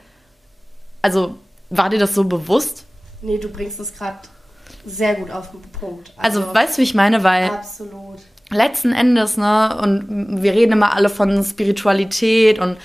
Also, war dir das so bewusst? Nee, du bringst es gerade sehr gut auf den Punkt. Also, also, weißt du, wie ich meine? Weil absolut. letzten Endes, ne, und wir reden immer alle von Spiritualität und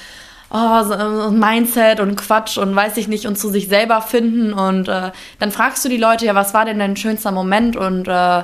oh, so, Mindset und Quatsch und weiß ich nicht und zu sich selber finden und äh, dann fragst du die Leute, ja, was war denn dein schönster Moment und äh,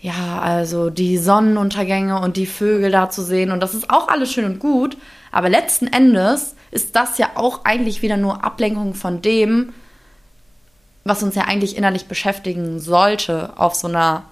ja, also die Sonnenuntergänge und die Vögel da zu sehen und das ist auch alles schön und gut, aber letzten Endes ist das ja auch eigentlich wieder nur Ablenkung von dem, was uns ja eigentlich innerlich beschäftigen sollte auf so einer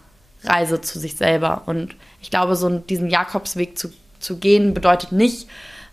Reise zu sich selber. Und ich glaube, so diesen Jakobsweg zu, zu gehen bedeutet nicht,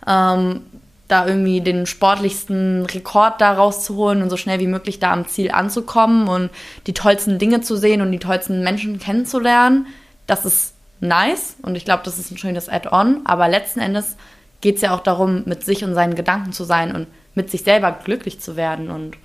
ähm, da irgendwie den sportlichsten Rekord da rauszuholen und so schnell wie möglich da am Ziel anzukommen und die tollsten Dinge zu sehen und die tollsten Menschen kennenzulernen. Das ist nice und ich glaube, das ist ein schönes Add-on. Aber letzten Endes geht es ja auch darum, mit sich und seinen Gedanken zu sein und mit sich selber glücklich zu werden. Und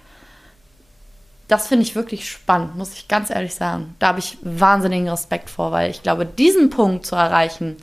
das finde ich wirklich spannend, muss ich ganz ehrlich sagen. Da habe ich wahnsinnigen Respekt vor, weil ich glaube, diesen Punkt zu erreichen,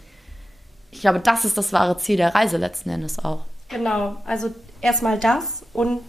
ich glaube, das ist das wahre Ziel der Reise letzten Endes auch. Genau, also erstmal das und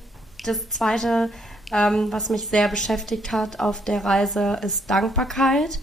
das Zweite, ähm, was mich sehr beschäftigt hat auf der Reise, ist Dankbarkeit.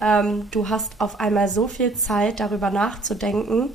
Ähm, du hast auf einmal so viel Zeit, darüber nachzudenken,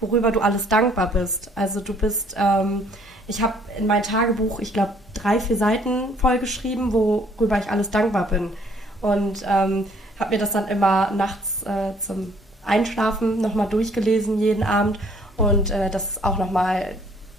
worüber du alles dankbar bist. Also du bist, ähm, ich habe in mein Tagebuch, ich glaube, drei, vier Seiten vollgeschrieben, worüber ich alles dankbar bin. Und ähm, habe mir das dann immer nachts äh, zum Einschlafen nochmal durchgelesen, jeden Abend und äh, das ist auch nochmal,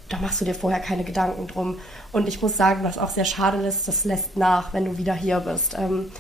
da machst du dir vorher keine Gedanken drum. Und ich muss sagen, was auch sehr schade ist, das lässt nach, wenn du wieder hier bist. Ähm,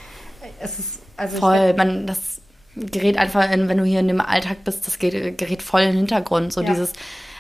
es ist also voll, man das gerät einfach, in, wenn du hier in dem Alltag bist, das geht, gerät voll in den Hintergrund. So ja. dieses,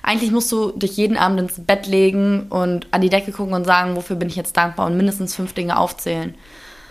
eigentlich musst du dich jeden Abend ins Bett legen und an die Decke gucken und sagen, wofür bin ich jetzt dankbar und mindestens fünf Dinge aufzählen.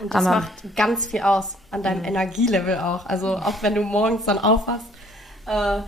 Und das Aber, macht ganz viel aus an deinem mhm. Energielevel auch. Also auch wenn du morgens dann aufwachst, äh,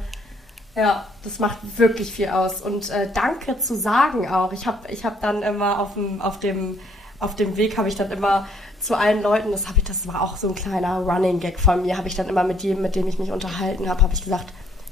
ja, das macht wirklich viel aus. Und äh, danke zu sagen auch. Ich habe ich hab dann immer auf dem, auf dem, auf dem Weg, habe ich dann immer zu allen Leuten, das, ich, das war auch so ein kleiner Running Gag von mir, habe ich dann immer mit jedem, mit dem ich mich unterhalten habe, habe ich gesagt,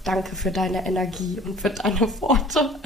danke für deine Energie und für deine Worte. Und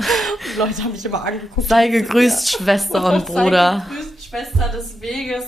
die Leute haben mich immer angeguckt. Sei gegrüßt, Schwester und Bruder. Sei gegrüßt, Schwester des Weges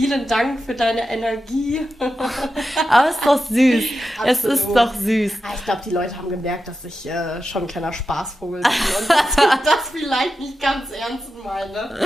vielen Dank für deine Energie. Aber es ist doch süß. es ist doch süß. Ah, ich glaube, die Leute haben gemerkt, dass ich äh, schon ein kleiner Spaßvogel bin und dass ich das vielleicht nicht ganz ernst meine.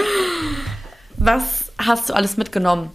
Was hast du alles mitgenommen?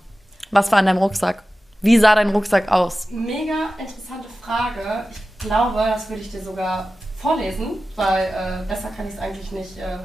Was war in deinem Rucksack? Wie sah dein Rucksack aus? Mega interessante Frage. Ich glaube, das würde ich dir sogar vorlesen, weil äh, besser kann ich es eigentlich nicht. Äh,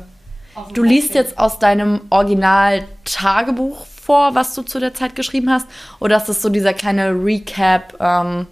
du liest jetzt aus deinem Original-Tagebuch vor, was du zu der Zeit geschrieben hast? Oder ist das so dieser kleine Recap, ähm,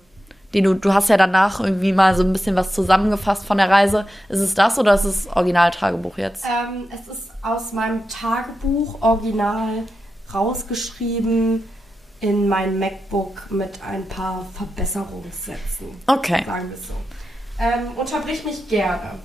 den du, du hast ja danach irgendwie mal so ein bisschen was zusammengefasst von der Reise. Ist es das oder ist es Original-Tagebuch jetzt? Ähm, es ist aus meinem Tagebuch original rausgeschrieben in mein MacBook mit ein paar Verbesserungssätzen. Okay. Sagen wir so. Ähm, unterbrich mich gerne.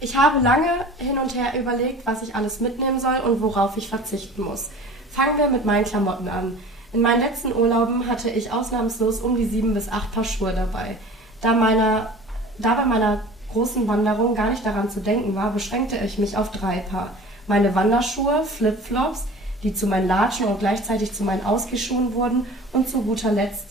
Ich habe lange hin und her überlegt, was ich alles mitnehmen soll und worauf ich verzichten muss. Fangen wir mit meinen Klamotten an. In meinen letzten Urlauben hatte ich ausnahmslos um die sieben bis acht Paar Schuhe dabei. Da, meiner, da bei meiner großen Wanderung gar nicht daran zu denken war, beschränkte ich mich auf drei Paar. Meine Wanderschuhe, Flipflops, die zu meinen Latschen und gleichzeitig zu meinen Ausgehschuhen wurden und zu guter Letzt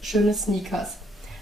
schöne Sneakers.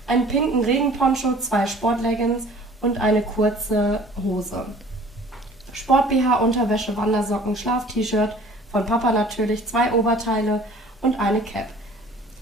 Einen pinken Regenponcho, zwei Sportleggings und eine kurze Hose. Sport-BH, Unterwäsche, Wandersocken, Schlaf-T-Shirt, von Papa natürlich zwei Oberteile und eine Cap.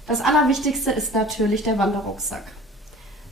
Das Allerwichtigste ist natürlich der Wanderrucksack.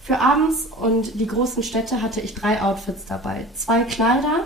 Für abends und die großen Städte hatte ich drei Outfits dabei. Zwei Kleider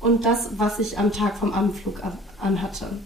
und das, was ich am Tag vom Anflug anhatte.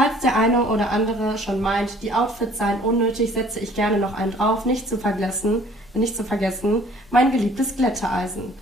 Falls der eine oder andere schon meint, die Outfits seien unnötig, setze ich gerne noch einen drauf, nicht zu vergessen, nicht zu vergessen, mein geliebtes Glätteeisen.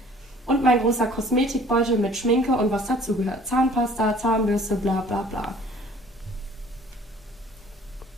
Und mein großer Kosmetikbeutel mit Schminke und was dazugehört. Zahnpasta, Zahnbürste, bla bla bla.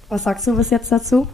Was sagst du bis jetzt dazu?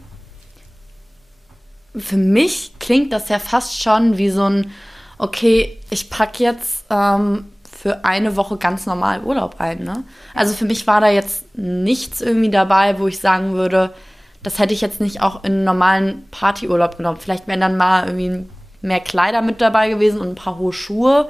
Für mich klingt das ja fast schon wie so ein, okay, ich packe jetzt ähm, für eine Woche ganz normal Urlaub ein. Ne? Also für mich war da jetzt nichts irgendwie dabei, wo ich sagen würde, das hätte ich jetzt nicht auch in einen normalen Partyurlaub genommen. Vielleicht wären dann mal irgendwie mehr Kleider mit dabei gewesen und ein paar hohe Schuhe.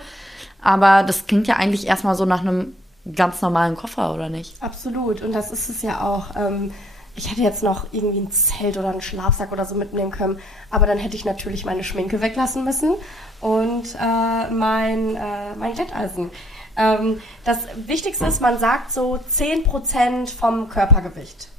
Aber das klingt ja eigentlich erstmal so nach einem ganz normalen Koffer, oder nicht? Absolut. Und das ist es ja auch. Ähm, ich hätte jetzt noch irgendwie ein Zelt oder einen Schlafsack oder so mitnehmen können, aber dann hätte ich natürlich meine Schminke weglassen müssen und äh, mein, äh, mein Glätteisen. Ähm, das Wichtigste ist, man sagt so 10% vom Körpergewicht.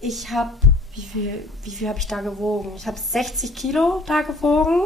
Ich habe, wie viel, wie viel habe ich da gewogen? Ich habe 60 Kilo da gewogen.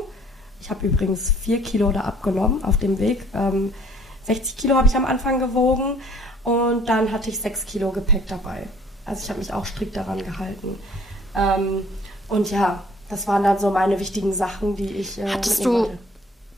Ich habe übrigens 4 Kilo da abgenommen auf dem Weg. Ähm, 60 Kilo habe ich am Anfang gewogen und dann hatte ich 6 Kilo Gepäck dabei. Also ich habe mich auch strikt daran gehalten. Ähm, und ja, das waren dann so meine wichtigen Sachen, die ich. Äh, Hattest du wollte.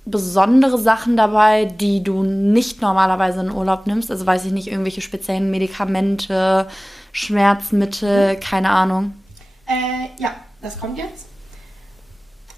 besondere Sachen dabei, die du nicht normalerweise in Urlaub nimmst? Also weiß ich nicht, irgendwelche speziellen Medikamente, Schmerzmittel, keine Ahnung. Äh, ja, das kommt jetzt.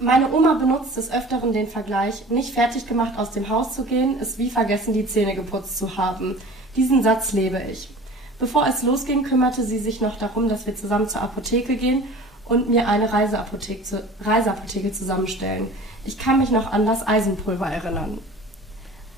Meine Oma benutzt des Öfteren den Vergleich, nicht fertig gemacht aus dem Haus zu gehen, ist wie vergessen, die Zähne geputzt zu haben. Diesen Satz lebe ich. Bevor es losging, kümmerte sie sich noch darum, dass wir zusammen zur Apotheke gehen und mir eine Reiseapotheke, Reiseapotheke zusammenstellen. Ich kann mich noch an das Eisenpulver erinnern.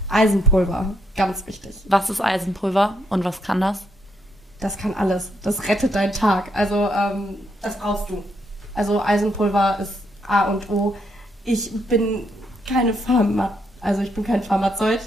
Eisenpulver, ganz wichtig. Was ist Eisenpulver und was kann das? Das kann alles. Das rettet deinen Tag. Also ähm, das brauchst du. Also Eisenpulver ist A und O. Ich bin keine Pharma, also ich bin kein Pharmazeut.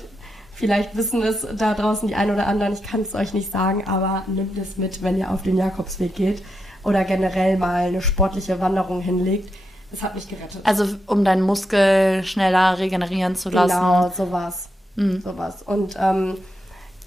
Vielleicht wissen es da draußen die einen oder anderen, ich kann es euch nicht sagen, aber nimmt es mit, wenn ihr auf den Jakobsweg geht oder generell mal eine sportliche Wanderung hinlegt. Das hat mich gerettet. Also um deinen Muskel schneller regenerieren zu lassen. Genau, sowas. Mhm. Sowas. Und ähm,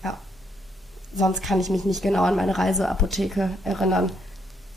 ja, sonst kann ich mich nicht genau an meine Reiseapotheke erinnern.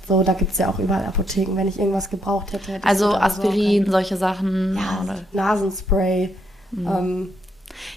So, da gibt es ja auch überall Apotheken, wenn ich irgendwas gebraucht hätte. hätte also Aspirin, so solche Sachen. Ja? Nasenspray. Mhm. Ähm,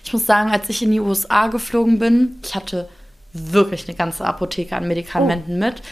ich muss sagen, als ich in die USA geflogen bin, ich hatte wirklich eine ganze Apotheke an Medikamenten oh. mit.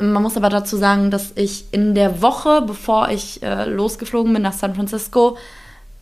Man muss aber dazu sagen, dass ich in der Woche, bevor ich äh, losgeflogen bin nach San Francisco,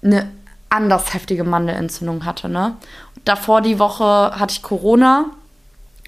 eine anders heftige Mandelentzündung hatte. Ne? Davor die Woche hatte ich Corona.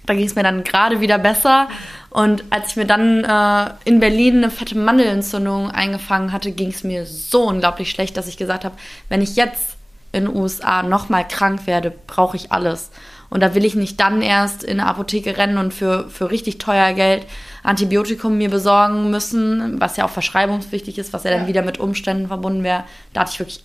Da ging es mir dann gerade wieder besser. Und als ich mir dann äh, in Berlin eine fette Mandelentzündung eingefangen hatte, ging es mir so unglaublich schlecht, dass ich gesagt habe, wenn ich jetzt in den USA nochmal krank werde, brauche ich alles. Und da will ich nicht dann erst in eine Apotheke rennen und für, für richtig teuer Geld Antibiotikum mir besorgen müssen, was ja auch verschreibungswichtig ist, was ja dann wieder mit Umständen verbunden wäre. Da hatte ich wirklich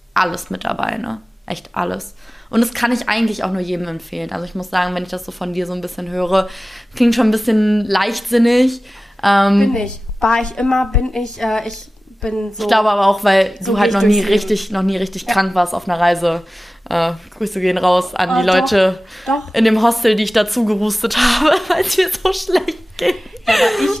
alles mit dabei, ne? Echt alles. Und das kann ich eigentlich auch nur jedem empfehlen. Also ich muss sagen, wenn ich das so von dir so ein bisschen höre, klingt schon ein bisschen leichtsinnig. Ähm, bin ich. War ich immer, bin ich, äh, ich bin so. Ich glaube aber auch, weil so du halt noch nie richtig, noch nie richtig ja. krank warst auf einer Reise. Äh, Grüße gehen raus an oh, die Leute doch, doch. in dem Hostel, die ich dazu gerustet habe, weil es mir so schlecht geht. Ja, war ich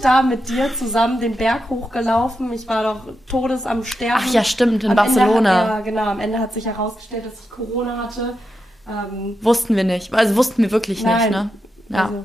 da mit dir zusammen den Berg hochgelaufen. Ich war doch todes am Sterben. Ach ja, stimmt, in am Barcelona. Hat, ja, genau. Am Ende hat sich herausgestellt, dass ich Corona hatte. Ähm, wussten wir nicht. Also wussten wir wirklich nein, nicht, ne? Ja. Also,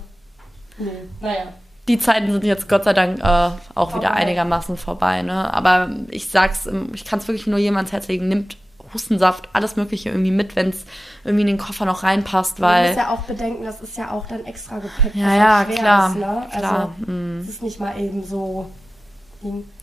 nee, naja die Zeiten sind jetzt Gott sei Dank äh, auch wieder okay. einigermaßen vorbei. Ne? Aber ich sag's, ich kann es wirklich nur jemand ans Herz legen, nimmt Hustensaft, alles Mögliche irgendwie mit, wenn es irgendwie in den Koffer noch reinpasst, weil. Du musst ja auch bedenken, das ist ja auch dann extra Gepäck. Ja, ja, klar. Ist, ne? klar. Also, mm. es ist nicht mal eben so.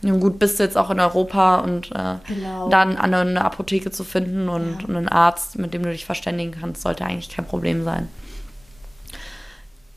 Ja, gut, bist du jetzt auch in Europa und äh, genau. dann an eine Apotheke zu finden und, ja. und einen Arzt, mit dem du dich verständigen kannst, sollte eigentlich kein Problem sein.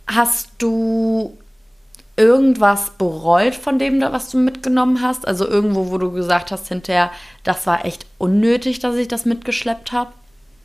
Hast du irgendwas bereut von dem, was du mitgenommen hast? Also irgendwo, wo du gesagt hast hinterher, das war echt unnötig, dass ich das mitgeschleppt habe?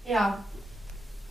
Ja,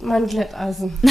mein Glätteisen.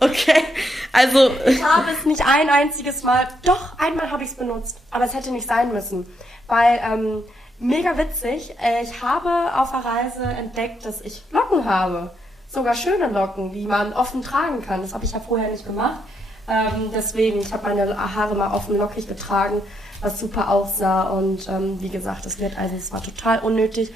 okay. Also. Ich habe es nicht ein einziges Mal. Doch, einmal habe ich es benutzt. Aber es hätte nicht sein müssen. Weil, ähm, mega witzig, äh, ich habe auf der Reise entdeckt, dass ich Locken habe. Sogar schöne Locken, die man offen tragen kann. Das habe ich ja vorher nicht gemacht. Ähm, deswegen, ich habe meine Haare mal offen lockig getragen, was super aussah. Und ähm, wie gesagt, das wird also, es war total unnötig.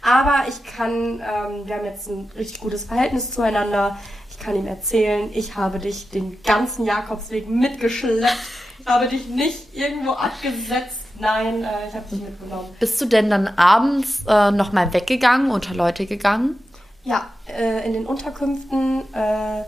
Aber ich kann, ähm, wir haben jetzt ein richtig gutes Verhältnis zueinander. Ich kann ihm erzählen, ich habe dich den ganzen Jakobsweg mitgeschleppt. Ich habe dich nicht irgendwo abgesetzt. Nein, äh, ich habe dich mitgenommen. Bist du denn dann abends äh, nochmal weggegangen, unter Leute gegangen? Ja, äh, in den Unterkünften äh,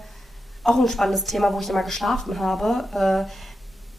auch ein spannendes Thema, wo ich immer geschlafen habe.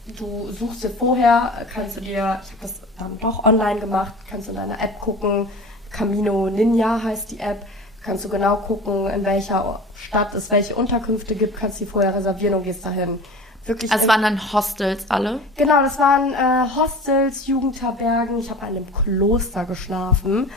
Äh, du suchst dir vorher, kannst du dir, ich habe das dann doch online gemacht, kannst du in deiner App gucken. Camino Ninja heißt die App. Kannst du genau gucken, in welcher Stadt es welche Unterkünfte gibt, kannst du die vorher reservieren und gehst dahin. Wirklich also es waren dann Hostels alle? Genau, das waren äh, Hostels, Jugendherbergen. Ich habe in einem Kloster geschlafen.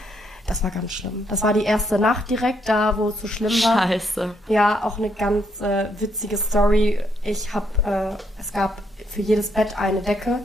Das war ganz schlimm. Das war die erste Nacht direkt da, wo es so schlimm war. Scheiße. Ja, auch eine ganz äh, witzige Story. Ich habe, äh, es gab für jedes Bett eine Decke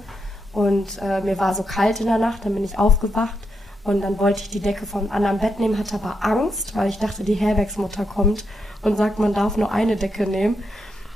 und äh, mir war so kalt in der Nacht. Dann bin ich aufgewacht und dann wollte ich die Decke vom anderen Bett nehmen, hatte aber Angst, weil ich dachte, die Herbergsmutter kommt und sagt, man darf nur eine Decke nehmen.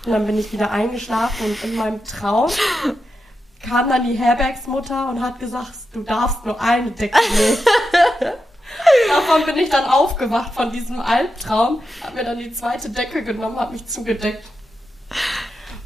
Und dann bin ich wieder eingeschlafen und in meinem Traum kam dann die Herbergsmutter und hat gesagt, du darfst nur eine Decke nehmen. Davon bin ich dann aufgewacht von diesem Albtraum, hab mir dann die zweite Decke genommen, hab mich zugedeckt.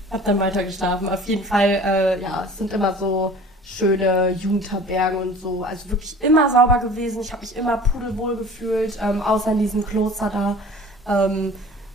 Hab dann weiter geschlafen. Auf jeden Fall, äh, ja, es sind immer so schöne Jugendherbergen und so. Also wirklich immer sauber gewesen. Ich habe mich immer pudelwohl gefühlt, ähm, außer in diesem Kloster da. Ähm,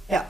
ja.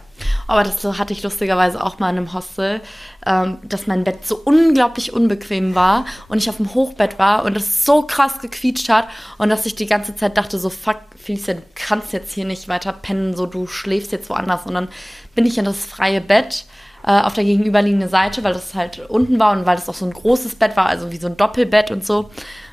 Aber das hatte ich lustigerweise auch mal in einem Hostel, ähm, dass mein Bett so unglaublich unbequem war und ich auf dem Hochbett war und es so krass gequietscht hat und dass ich die ganze Zeit dachte, so fuck, Felicia, du kannst jetzt hier nicht weiter pennen, so du schläfst jetzt woanders. Und dann bin ich in das freie Bett äh, auf der gegenüberliegenden Seite, weil das halt unten war und weil das auch so ein großes Bett war, also wie so ein Doppelbett und so.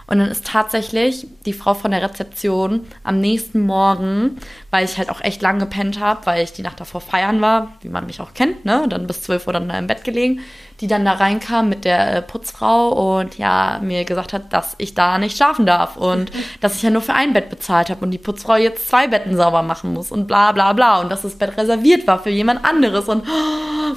Und dann ist tatsächlich die Frau von der Rezeption am nächsten Morgen, weil ich halt auch echt lang gepennt habe, weil ich die Nacht davor feiern war, wie man mich auch kennt, ne? Dann bis 12 Uhr dann im Bett gelegen, die dann da reinkam mit der äh, Putzfrau und ja, mir gesagt hat, dass ich da nicht schlafen darf und dass ich ja nur für ein Bett bezahlt habe und die Putzfrau jetzt zwei Betten sauber machen muss und bla bla bla und dass das Bett reserviert war für jemand anderes und oh,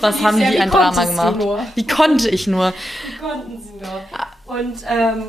was haben die ein Drama gemacht? Wie konnte ich nur? Wie konnten sie nur? Und ähm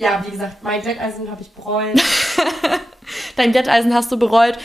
ja, wie gesagt, mein Glätteisen habe ich bereut. Dein Glätteisen hast du bereut.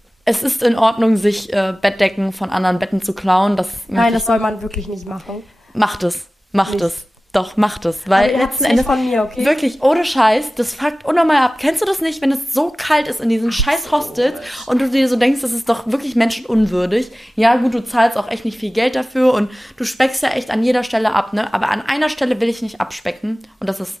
Es ist in Ordnung, sich äh, Bettdecken von anderen Betten zu klauen. Das Nein, das soll man wirklich nicht machen. Macht es. Macht nicht. es. Doch, macht es. Weil letzten Endes. von mir, okay? Wirklich, ohne Scheiß, das fuckt unnormal ab. Kennst du das nicht, wenn es so kalt ist in diesen scheiß Hostels und du dir so denkst, das ist doch wirklich menschenunwürdig? Ja, gut, du zahlst auch echt nicht viel Geld dafür und du speckst ja echt an jeder Stelle ab, ne? Aber an einer Stelle will ich nicht abspecken und das ist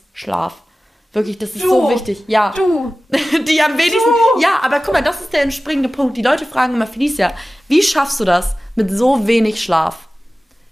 Schlaf. Wirklich, das ist du, so wichtig. Ja. Du. Die am wenigsten. Du. Ja, aber guck mal, das ist der entspringende Punkt. Die Leute fragen immer, Felicia, wie schaffst du das mit so wenig Schlaf?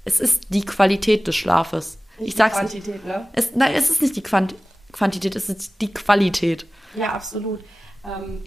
Es ist die Qualität des Schlafes. Nicht ich sag's die Quantität, ne? Es, nein, es ist nicht die Quant Quantität, es ist die Qualität. Ja, absolut. Ähm,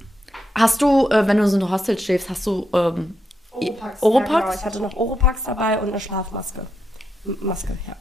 hast du, äh, wenn du so eine Hostel schläfst, hast du ähm, Oropax? Oropax? Ja, genau. Ich hatte noch Oropax dabei und eine Schlafmaske. Maske, ja.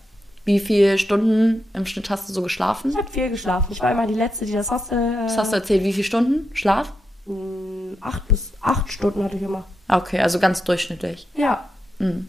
Wie viele Stunden im Schnitt hast du so geschlafen? Ich habe viel geschlafen. Ich war immer die Letzte, die das Hostel... Äh, Was hast du erzählt? Wie viele Stunden Schlaf? Mh, acht bis acht Stunden hatte ich immer. Okay, also ganz durchschnittlich. Ja. Mhm.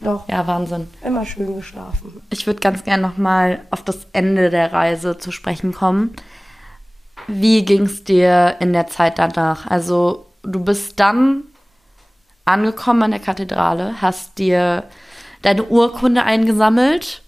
Doch. Ja, Wahnsinn. Immer schön geschlafen. Ich würde ganz gerne nochmal auf das Ende der Reise zu sprechen kommen. Wie ging es dir in der Zeit danach? Also, du bist dann angekommen an der Kathedrale, hast dir deine Urkunde eingesammelt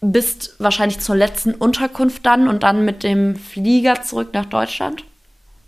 bist wahrscheinlich zur letzten Unterkunft dann und dann mit dem Flieger zurück nach Deutschland?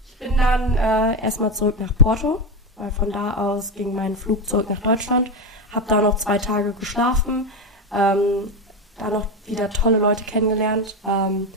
Ich bin dann äh, erstmal zurück nach Porto, weil von da aus ging mein Flug zurück nach Deutschland. Hab da noch zwei Tage geschlafen, ähm, da noch wieder tolle Leute kennengelernt ähm,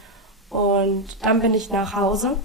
und dann bin ich nach Hause.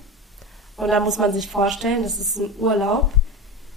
Und da muss man sich vorstellen, das ist ein Urlaub,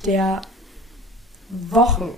der Wochen,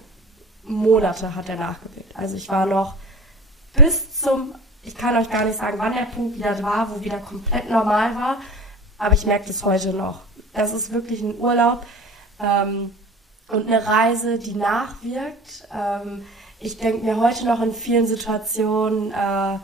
Monate hat er nachgewirkt. Also ich war noch bis zum, ich kann euch gar nicht sagen, wann der Punkt wieder war, wo wieder komplett normal war, aber ich merke das heute noch. Das ist wirklich ein Urlaub ähm, und eine Reise, die nachwirkt. Ähm, ich denke mir heute noch in vielen Situationen, äh,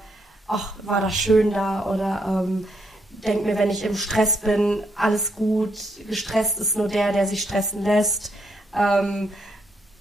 ach, war das schön da oder ähm, denke mir, wenn ich im Stress bin, alles gut, gestresst ist nur der, der sich stressen lässt. Ähm,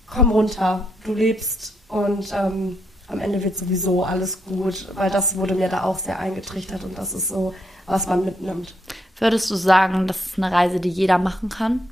komm runter, du lebst und ähm, am Ende wird sowieso alles gut, weil das wurde mir da auch sehr eingetrichtert und das ist so, was man mitnimmt. Würdest du sagen, das ist eine Reise, die jeder machen kann?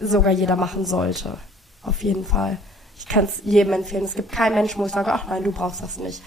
Sogar jeder machen sollte. Auf jeden Fall. Ich kann es jedem empfehlen. Es gibt keinen Menschen, wo ich sage, ach nein, du brauchst das nicht.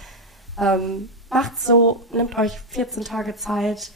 Ähm, macht so, nehmt euch 14 Tage Zeit.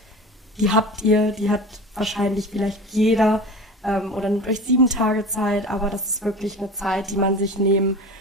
Die habt ihr, die hat wahrscheinlich vielleicht jeder. Ähm, oder nehmt euch sieben Tage Zeit, aber das ist wirklich eine Zeit, die man sich nehmen kann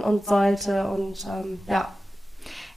und sollte. Und ähm, ja.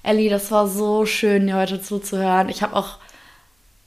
Ellie, das war so schön, dir heute zuzuhören. Ich habe auch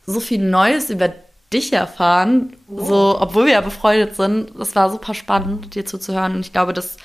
so viel Neues über dich erfahren, oh. so, obwohl wir ja befreundet sind. Das war super spannend, dir zuzuhören. Und ich glaube, das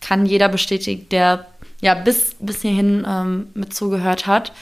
kann jeder bestätigen, der ja bis, bis hierhin ähm, mit zugehört hat.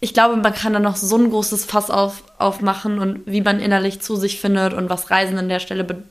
Ich glaube, man kann da noch so ein großes Fass auf, aufmachen und wie man innerlich zu sich findet und was Reisen an der Stelle be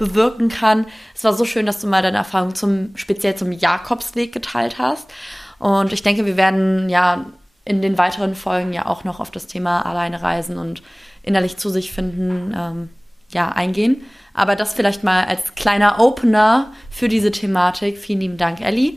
bewirken kann. Es war so schön, dass du mal deine Erfahrung zum, speziell zum Jakobsweg geteilt hast. Und ich denke, wir werden ja in den weiteren Folgen ja auch noch auf das Thema alleine reisen und innerlich zu sich finden, ähm, ja, eingehen. Aber das vielleicht mal als kleiner Opener für diese Thematik. Vielen lieben Dank, Ellie.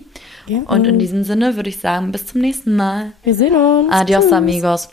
Ja. Und in diesem Sinne würde ich sagen, bis zum nächsten Mal. Wir sehen uns. Adios, Tschüss. amigos.